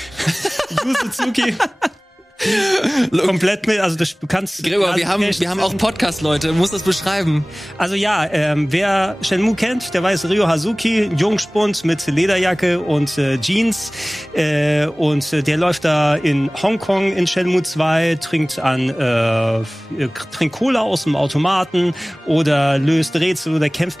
Yu Suzuki komplett mit, also das, du kannst. Gregor, wir haben, wir haben auch Podcast-Leute, muss das beschreiben. Also ja, ähm, wer Shenmue kennt, der weiß Ryo Hazuki, Jungspund mit Lederjacke und äh, Jeans äh, und äh, der läuft da in Hongkong in Shenmue 2, trinkt an äh, trinkt Cola aus dem Automaten oder löst Rätsel oder kämpft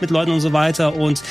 mit Leuten und so weiter und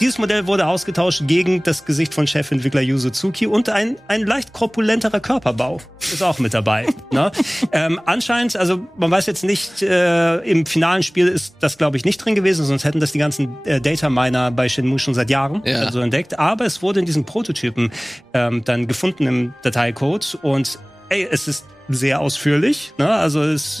dieses Modell wurde ausgetauscht gegen das Gesicht von Chefentwickler Yu Suzuki und ein, ein leicht korpulenterer Körperbau ist auch mit dabei. ne? ähm, anscheinend, also man weiß jetzt nicht, äh, im finalen Spiel ist das glaube ich nicht drin gewesen, sonst hätten das die ganzen äh, Data Miner bei Shenmue schon seit Jahren ja. also entdeckt. Aber es wurde in diesen Prototypen ähm, dann gefunden im Dateicode und ey, es ist sehr ausführlich. Ne? Also es,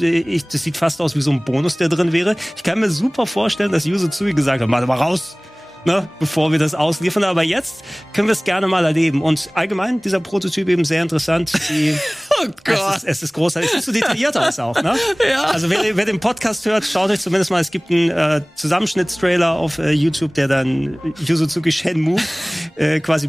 ich, das sieht fast aus wie so ein Bonus, der drin wäre. Ich kann mir super vorstellen, dass Yu Suzuki gesagt hat, mach mal raus ne, bevor wir das ausliefern. Aber jetzt können wir es gerne mal erleben. Und allgemein, dieser Prototyp eben sehr interessant. Die, oh Gott. Es ist, es ist großartig. Es sieht so detailliert aus auch, ne? Ja. Also wer, wer den Podcast hört, schaut euch zumindest mal, es gibt einen äh, Zusammenschnittstrailer auf äh, YouTube, der dann Yuzuki Shenmue, äh, quasi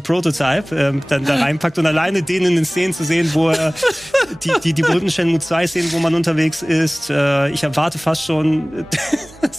Prototype, äh, dann da reinpackt und alleine den in den Szenen zu sehen, wo er die, die, die berühmten Shenmue 2 Szenen, wo man unterwegs ist. Äh, ich erwarte fast schon, dass,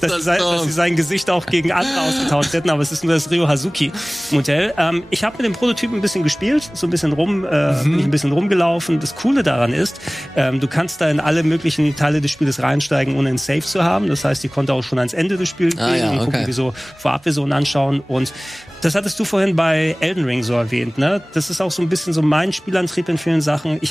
dass, sie sein, dass sie sein Gesicht auch gegen andere ausgetauscht hätten, aber es ist nur das Ryo Hazuki Modell. Ähm, ich habe mit dem Prototypen ein bisschen gespielt, so ein bisschen rum, äh, mhm. bin ich ein bisschen rumgelaufen. Das Coole daran ist, ähm, du kannst da in alle möglichen Teile des Spieles reinsteigen, ohne ein Save zu haben. Das heißt, ich konnte auch schon ans Ende des Spiels ah, gehen ja, und okay. gucken, wie so Vorabversionen anschauen und das hattest du vorhin bei Elden Ring so erwähnt, ne? Das ist auch so ein bisschen so mein Spielantrieb in vielen Sachen. Ich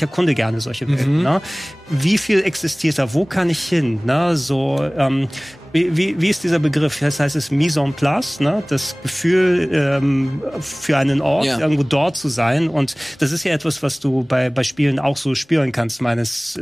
erkunde gerne solche Welten, mhm. ne? Wie viel existiert da? Wo kann ich hin? Ne? So, ähm, wie, wie, wie ist dieser Begriff? Das heißt es Mise en place, ne? das Gefühl ähm, für einen Ort, ja. irgendwo dort zu sein. Und das ist ja etwas, was du bei, bei Spielen auch so spüren kannst. Meines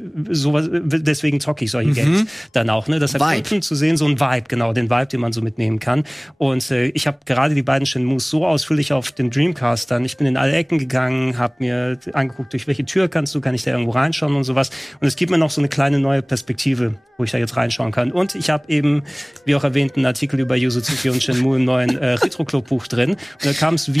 sowas, deswegen zocke ich solche mhm. Games dann auch. Ne? Das Vibe. zu sehen, so ein Vibe, genau, den Vibe, den man so mitnehmen kann. Und äh, ich habe gerade die beiden Shenmues so ausführlich auf den Dreamcast dann. Ich bin in alle Ecken gegangen, habe mir angeguckt, durch welche Tür kannst du, kann ich da irgendwo reinschauen und sowas. Und es gibt mir noch so eine kleine neue Perspektive, wo ich da jetzt reinschauen kann. Und ich habe eben, wie auch erwähnt, einen Artikel über Yuzuzuki und Shenmue im neuen äh, Retro Club Buch drin. Und da kam es wie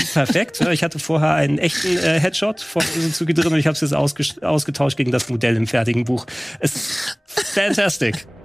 perfekt. Ich hatte vorher einen echten äh, Headshot von Yuzuzuki drin und ich habe es jetzt ausge ausgetauscht gegen das Modell im fertigen Buch. Es ist fantastic.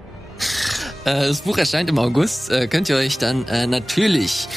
Äh, das Buch erscheint im August. Äh, könnt ihr euch dann äh, natürlich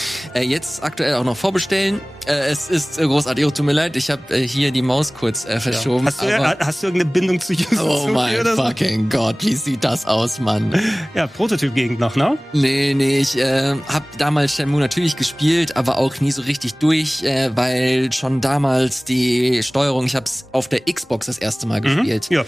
jetzt aktuell auch noch vorbestellen. Äh, es ist äh, großartig. Oh, tut mir leid, ich habe hier die Maus kurz verschoben. Ja. Hast, du, ja, hast du irgendeine Bindung zu Yuzu? Oh mein fucking so? Gott, wie sieht das aus, Mann? Ja, Prototyp-Gegend noch, ne? Nee, nee, ich äh, habe damals Shenmue natürlich gespielt, aber auch nie so richtig durch, äh, weil schon damals die Steuerung, ich habe es auf der Xbox das erste Mal mhm. gespielt. Mhm, ja.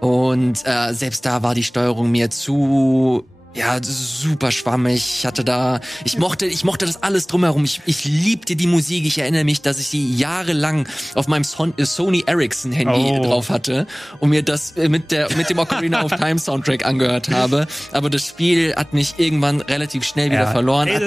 Und äh, selbst da war die Steuerung mir zu ja, super schwammig. Ich hatte da, ich mochte, ich mochte das alles drumherum. Ich, ich liebte die Musik. Ich erinnere mich, dass ich sie jahrelang auf meinem Son äh, Sony Ericsson Handy oh. drauf hatte und mir das äh, mit der, mit dem Ocarina of Time Soundtrack angehört habe. Aber das Spiel hat mich irgendwann relativ schnell wieder ja, verloren. Ey,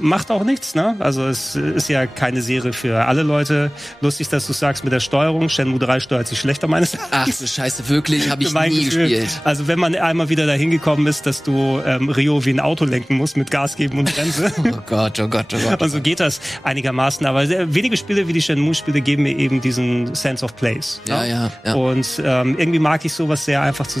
macht auch nichts, ne? Also es ist ja keine Serie für alle Leute. Lustig, dass du sagst mit der Steuerung. Shenmue 3 steuert sich schlechter meines Erachtens. Ach so scheiße, wirklich? Habe ich nie Gefühl. gespielt. Also wenn man einmal wieder dahin gekommen ist, dass du ähm, Rio wie ein Auto lenken musst mit Gas geben und Bremse. oh Gott, oh Gott, oh Gott. Oh also geht das einigermaßen. Aber sehr, wenige Spiele wie die Shenmue-Spiele geben mir eben diesen Sense of Place. Ja, ja, ja. Und ähm, irgendwie mag ich sowas sehr einfach zu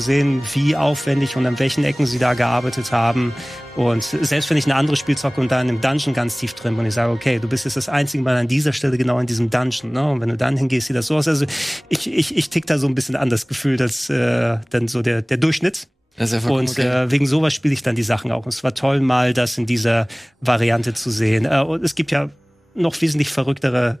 sehen, wie aufwendig und an welchen Ecken sie da gearbeitet haben. Und selbst wenn ich eine andere Spiel zocke und da in einem Dungeon ganz tief drin bin und ich sage, okay, du bist jetzt das einzige Mal an dieser Stelle genau in diesem Dungeon, ne? Und wenn du dann hingehst, sieht das so aus. Also ich, ich, ich tick da so ein bisschen an das Gefühl, dass äh, dann so der, der Durchschnitt. Ja und okay. äh, wegen sowas spiele ich dann die Sachen auch. Und es war toll, mal das in dieser Variante zu sehen. Äh, und es gibt ja noch wesentlich verrücktere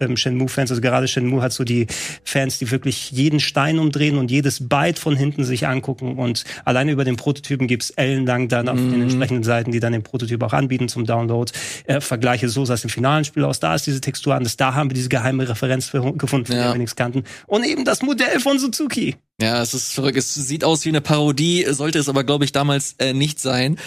ähm, Shenmue-Fans. Also gerade Shenmue hat so die Fans, die wirklich jeden Stein umdrehen und jedes Byte von hinten sich angucken. Und alleine über den Prototypen gibt's ellenlang dann auf den mhm. entsprechenden Seiten, die dann den Prototyp auch anbieten zum Download. Äh, Vergleiche so sah es im finalen Spiel aus. Da ist diese Textur anders. Da haben wir diese geheime Referenz gefunden, ja. die wir nichts kannten. Und eben das Modell von Suzuki. Ja, es ist verrückt. Es sieht aus wie eine Parodie, sollte es aber, glaube ich, damals äh, nicht sein.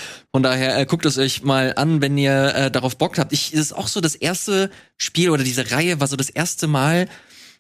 Von daher äh, guckt es euch mal an, wenn ihr äh, darauf Bock habt. Ich, es ist auch so das erste Spiel oder diese Reihe war so das erste Mal,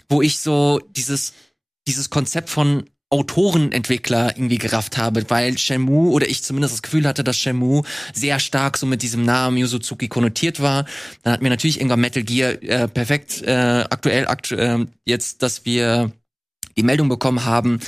wo ich so dieses, dieses Konzept von Autorenentwickler irgendwie gerafft habe, weil Shenmue oder ich zumindest das Gefühl hatte, dass Shenmue sehr stark so mit diesem Namen Yuzuzuki konnotiert war. Dann hat mir natürlich irgendwann Metal Gear äh, perfekt äh, aktuell aktu äh, jetzt, dass wir die Meldung bekommen haben,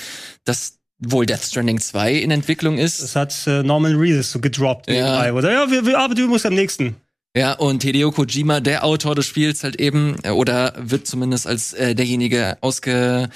dass wohl Death Stranding 2 in Entwicklung ist. Das hat äh, Norman Reedus so gedroppt. Ja. nebenbei, Oder ja, wir, wir arbeiten übrigens am nächsten. Ja, und Hideo Kojima, der Autor des Spiels halt eben, äh, oder wird zumindest als äh, derjenige ausge,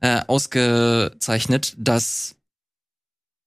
äh, ausgezeichnet, dass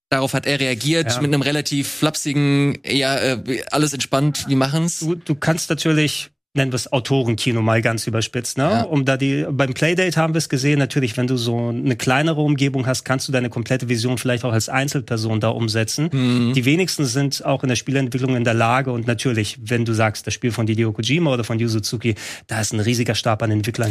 darauf hat er reagiert Ja. mit einem relativ flapsigen, ja, äh, alles entspannt, wir machen's. Du, du kannst natürlich nennen wir es Autorenkino mal ganz überspitzt, ne? Ja. Um da die beim Playdate haben wir es gesehen, natürlich, wenn du so eine kleinere Umgebung hast, kannst du deine komplette Vision vielleicht auch als Einzelperson da umsetzen. Mhm. Die wenigsten sind auch in der Spielentwicklung in der Lage und natürlich, wenn du sagst, das Spiel von Hideo Kojima oder von Yu Suzuki, da ist ein riesiger Stab an Entwicklern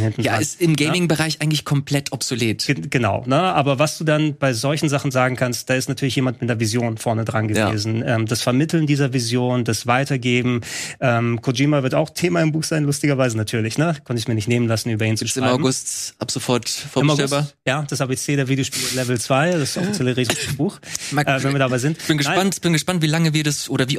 hinten Ja, dran. ist im Gaming-Bereich eigentlich komplett obsolet. Ge- Genau, ne? Aber was du dann bei solchen Sachen sagen kannst, da ist natürlich jemand mit einer Vision vorne dran Ja. gewesen. Ähm, das Vermitteln dieser Vision, das Weitergeben. Ähm, Kojima wird auch Thema im Buch sein, lustigerweise natürlich, ne? Konnte ich mir nicht nehmen lassen, über ihn zu Ist im schreiben. August ab sofort vorbestellbar. August, ja, das ABC der Videospiele Level 2, das offizielle Buch, äh, wenn wir dabei sind. Bin Nein, gespannt, bin gespannt, wie lange wir das oder wie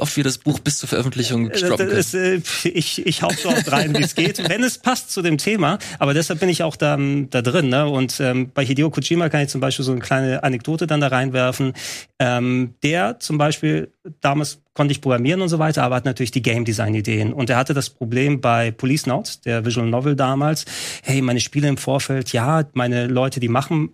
oft wir das Buch bis zur Veröffentlichung Äh, droppen können. ist, äh, ich, ich hau so oft rein, wie es geht, wenn es passt zu dem Thema. Aber deshalb bin ich auch da, da drin. Ne? Und ähm, bei Hideo Kojima kann ich zum Beispiel so eine kleine Anekdote dann da reinwerfen. Ähm, der zum Beispiel, damals konnte ich programmieren und so weiter, aber hat natürlich die Game Design Ideen. Und er hatte das Problem bei Police Notes, der Visual Novel damals. Hey, meine Spiele im Vorfeld, ja, meine Leute, die machen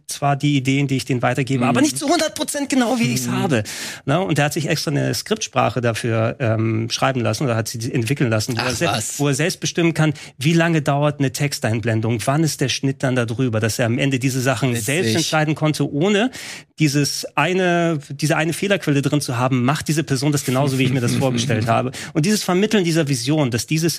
zwar die Ideen, die ich denen weitergebe, aber nicht zu 100 Prozent genau, wie ich es habe. Ne? Und er hat sich extra eine Skriptsprache dafür ähm, schreiben lassen oder hat sie entwickeln lassen, wo, Ach, er, sel- was. wo er selbst bestimmen kann, wie lange dauert eine Texteinblendung, wann ist der Schnitt dann da drüber, dass er am Ende diese Sachen Witzig. selbst entscheiden konnte, ohne dieses eine, diese eine Fehlerquelle drin zu haben, macht diese Person das genauso, wie ich mir das vorgestellt habe. Und dieses Vermitteln dieser Vision, dass dieses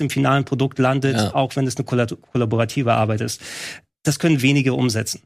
im finalen Produkt landet, Ja. auch wenn es eine kolla- kollaborative Arbeit ist, das können wenige umsetzen.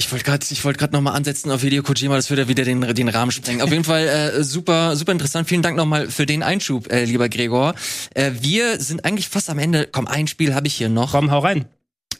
Ich wollte gerade, ich wollte gerade noch mal ansetzen auf Video Kojima, das würde wieder den den Rahmen sprengen. Auf jeden Fall äh, super, super interessant. Vielen Dank nochmal für den Einschub, äh, lieber Gregor. Äh, wir sind eigentlich fast am Ende. Komm, ein Spiel habe ich hier noch. Komm, hau rein.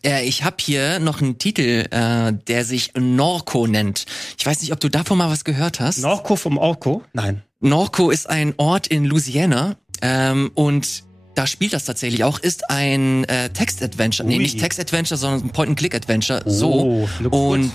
Äh, ich habe hier noch einen Titel, äh, der sich Norco nennt. Ich weiß nicht, ob du davon mal was gehört hast. Norco vom Orco? Nein. Norco ist ein Ort in Louisiana ähm, und da spielt das tatsächlich auch, ist ein äh, Text-Adventure. Nee, nicht Text-Adventure, sondern ein Point-and-Click-Adventure. Oh, so. looks good.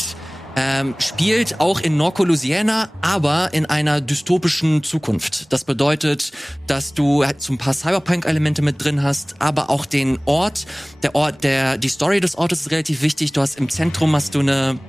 Ähm, spielt auch in Norco, Louisiana, aber in einer dystopischen Zukunft. Das bedeutet, dass du halt so ein paar Cyberpunk-Elemente mit drin hast, aber auch den Ort, der Ort, der, die Story des Ortes ist relativ wichtig. Du hast im Zentrum hast du eine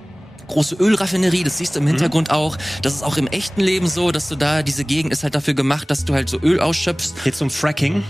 große Ölraffinerie, das siehst du im Hintergrund auch. Das ist auch im echten Leben so, dass du da, diese Gegend ist halt dafür gemacht, dass du halt so Öl ausschöpfst. Geht's um Fracking?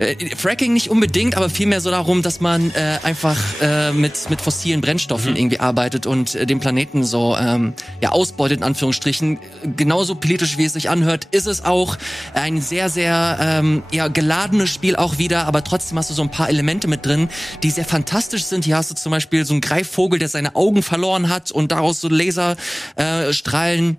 Äh, Fracking nicht unbedingt, aber vielmehr so darum, dass man äh, einfach äh, mit, mit fossilen Brennstoffen irgendwie arbeitet und äh, den Planeten so ähm, ja, ausbeutet, in Anführungsstrichen. Genauso politisch, wie es sich anhört, ist es auch ein sehr, sehr ähm, ja, geladenes Spiel auch wieder, aber trotzdem hast du so ein paar Elemente mit drin, die sehr fantastisch sind. Hier hast du zum Beispiel so einen Greifvogel, der seine Augen verloren hat und daraus so Laserstrahlen äh, Strahlen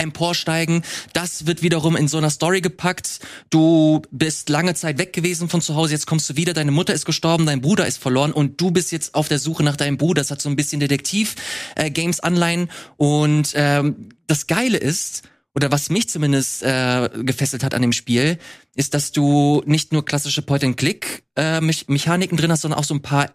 emporsteigen. Das wird wiederum in so einer Story gepackt. Du bist lange Zeit weg gewesen von zu Hause, jetzt kommst du wieder, deine Mutter ist gestorben, dein Bruder ist verloren und du bist jetzt auf der Suche nach deinem Bruder. Das hat so ein bisschen Detektiv-Games-Anleihen. und ähm, das Geile ist, oder was mich zumindest äh, gefesselt hat an dem Spiel, ist, dass du nicht nur klassische Point-and-Click-Mechaniken drin hast, sondern auch so ein paar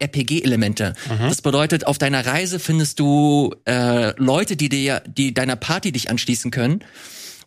RPG-Elemente. Das bedeutet, auf deiner Reise findest du äh, Leute, die dir, die deiner Party dich anschließen können.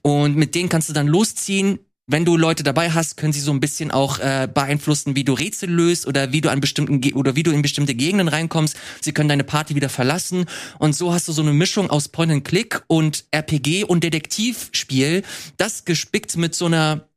Und mit denen kannst du dann losziehen. Wenn du Leute dabei hast, können sie so ein bisschen auch äh, beeinflussen, wie du Rätsel löst oder wie du an bestimmten Ge oder wie du in bestimmte Gegenden reinkommst. Sie können deine Party wieder verlassen und so hast du so eine Mischung aus Point and Click und RPG und Detektivspiel, das gespickt mit so einer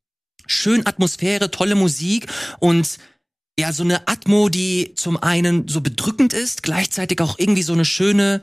schönen Atmosphäre, tolle Musik und ja, so eine Atmo, die zum einen so bedrückend ist, gleichzeitig auch irgendwie so eine schöne,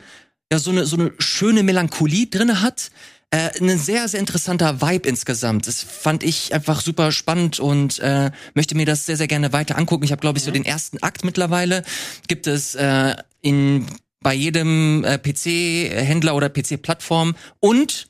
ja, so eine, so eine schöne Melancholie drinne hat. Äh, ein sehr, sehr interessanter Vibe insgesamt. Das fand ich einfach super spannend und äh, möchte mir das sehr, sehr gerne weiter angucken. Ich habe, glaube ich, so den ersten Akt mittlerweile. Gibt es äh, in bei jedem äh, PC-Händler oder PC-Plattform und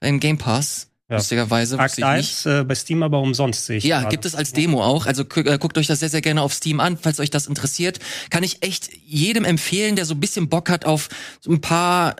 im Game Pass. Ja. Lustigerweise Akt wusste ich nicht. 1 äh, bei Steam aber umsonst sehe ich. Ja, gerade. gibt es als Demo auch. Also äh, guckt euch das sehr, sehr gerne auf Steam an, falls euch das interessiert. Kann ich echt jedem empfehlen, der so ein bisschen Bock hat auf so ein paar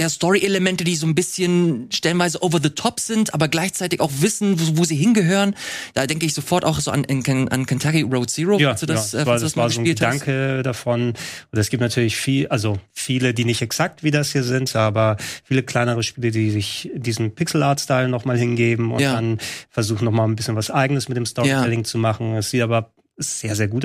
ja, Story-Elemente, die so ein bisschen stellenweise over the top sind, aber gleichzeitig auch wissen, wo, wo sie hingehören. Da denke ich sofort auch so an, an, an Kentucky Road Zero, Ja, falls du das, ja, äh, das war, das das mal war so ein gespielt hast. Gedanke davon. Und es gibt natürlich viel, also viele, die nicht exakt wie das hier sind, aber viele kleinere Spiele, die sich diesen Pixel Art Style nochmal hingeben und Ja. dann versuchen nochmal ein bisschen was Eigenes mit dem Storytelling zu machen. Es sieht aber sehr, sehr gut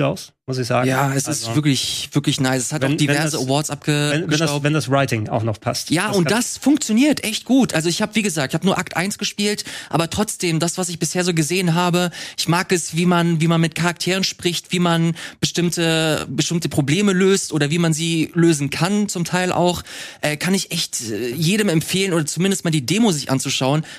aus, muss ich sagen. Ja, es ist Also, wirklich, wirklich nice. Es hat Wenn- auch diverse das- Awards wenn, wenn, das, abgestaubt. wenn das Writing auch noch passt. Ja, und kann- das funktioniert echt gut. Also ich habe, wie gesagt, ich habe nur Akt 1 gespielt, aber trotzdem, das, was ich bisher so gesehen habe, ich mag es, wie man, wie man mit Charakteren spricht, wie man bestimmte, bestimmte Probleme löst oder wie man sie lösen kann, zum Teil auch, äh, kann ich echt äh, jedem empfehlen oder zumindest mal die Demo sich anzuschauen,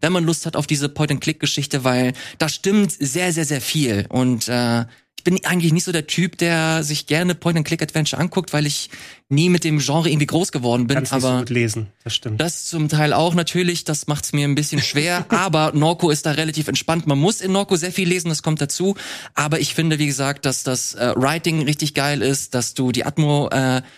wenn man Lust hat auf diese Point-and-Click-Geschichte, weil da stimmt sehr, sehr, sehr viel. Und äh, bin eigentlich nicht so der Typ, der sich gerne Point-and-Click-Adventure anguckt, weil ich nie mit dem Genre irgendwie groß geworden bin. kannst nicht so aber gut lesen. Das stimmt. das zum Teil auch natürlich, das macht's mir ein bisschen schwer, aber Norco ist da relativ entspannt. Man muss in Norco sehr viel lesen, das kommt dazu, aber ich finde, wie gesagt, dass das äh, Writing richtig geil ist, dass du die Atmo, äh,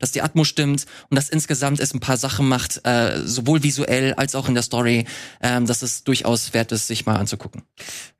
dass die Atmo stimmt und dass insgesamt es ein paar Sachen macht, äh, sowohl visuell als auch in der Story, ähm, dass es durchaus wert ist, sich mal anzugucken.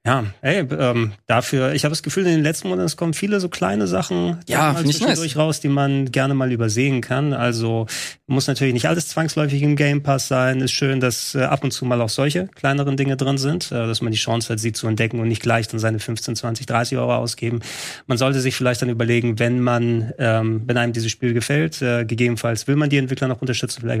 Ja, ey, ähm, dafür, ich habe das Gefühl, in den letzten Monaten es kommen viele so kleine Sachen Ja, zwischendurch raus, die man gerne mal übersehen kann. Also muss natürlich nicht alles zwangsläufig im Game Pass sein. Ist schön, dass äh, ab und zu mal auch solche kleineren Dinge drin sind, äh, dass man die Chance hat, sie zu entdecken und nicht gleich dann seine 15, 20, 30 Euro ausgeben. Man sollte sich vielleicht dann überlegen, wenn man, ähm, wenn einem dieses Spiel gefällt, äh, gegebenenfalls will man die Entwickler noch unterstützen, vielleicht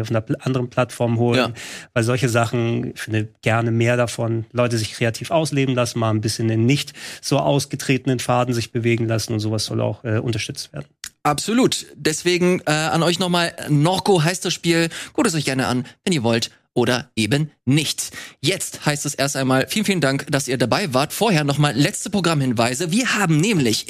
auf einer anderen Plattform holen, Ja. weil solche Sachen, ich finde gerne mehr davon, Leute sich kreativ ausleben lassen, mal ein bisschen in nicht so ausgetretenen Faden sich bewegen lassen und sowas soll auch äh, unterstützt werden. Absolut. Deswegen äh, an euch nochmal, Norco heißt das Spiel. Guckt es euch gerne an, wenn ihr wollt oder eben nicht. Jetzt heißt es erst einmal vielen, vielen Dank, dass ihr dabei wart. Vorher nochmal letzte Programmhinweise. Wir haben nämlich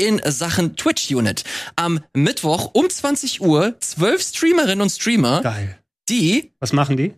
in Sachen Twitch Unit am Mittwoch um 20 Uhr zwölf Streamerinnen und Streamer, Geil. die, Was machen die?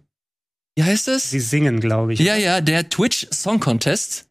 wie heißt es? Sie singen, glaube ich. Ja, ja, der Twitch Song Contest.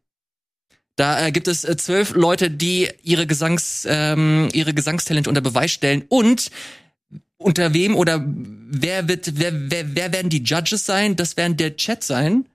Da äh, gibt es äh, zwölf Leute, die ihre Gesangs, ähm, ihre Gesangstalente unter Beweis stellen und unter wem oder wer wird, wer, wer, wer werden die Judges sein? Das werden der Chat sein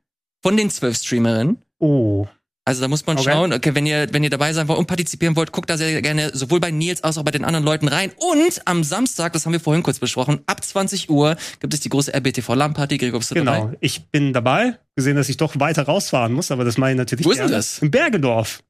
von den zwölf Streamerinnen. Oh. Also da muss man Okay. schauen, okay, wenn ihr, wenn ihr dabei sein wollt und partizipieren wollt, guckt da sehr gerne sowohl bei Nils als auch bei den anderen Leuten rein. Und am Samstag, das haben wir vorhin kurz besprochen, ab 20 Uhr gibt es die große RBTV LAN-Party. Gregor, bist du dabei? Genau. Ich bin dabei. Gesehen, dass ich doch weiter rausfahren muss, aber das mache ich natürlich Wo ist denn das? In Bergedorf.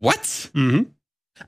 What? Mhm.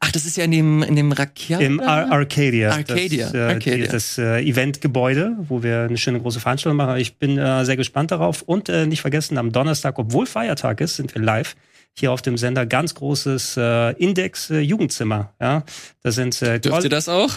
Ach, das ist ja in dem, in dem Rakia. Im Ar Arcadia. Arcadia, Das, äh, Arcadia. Die, das äh, Eventgebäude, wo wir eine schöne große Veranstaltung machen. Ich bin äh, sehr gespannt darauf. Und äh, nicht vergessen, am Donnerstag, obwohl Feiertag ist, sind wir live hier auf dem Sender. Ganz großes äh, Index-Jugendzimmer. ja, da sind äh, Dürft ihr das auch?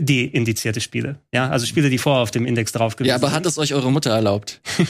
de-indizierte Spiele. Ja, also Spiele, die vorher auf dem Index drauf gewesen Ja, aber sind. hat es euch eure Mutter erlaubt?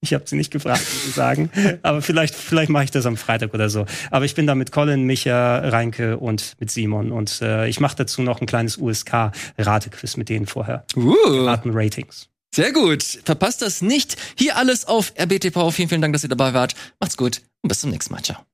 Ich habe sie nicht gefragt, muss ich sagen. Aber vielleicht, vielleicht mache ich das am Freitag oder so. Aber ich bin da mit Colin, Micha, Reinke und mit Simon. Und äh, ich mache dazu noch ein kleines USK-Ratequiz mit denen vorher. Uh, Raten Ratings. Sehr gut. Verpasst das nicht. Hier alles auf RBTV. Vielen, vielen Dank, dass ihr dabei wart. Macht's gut und bis zum nächsten Mal. Ciao.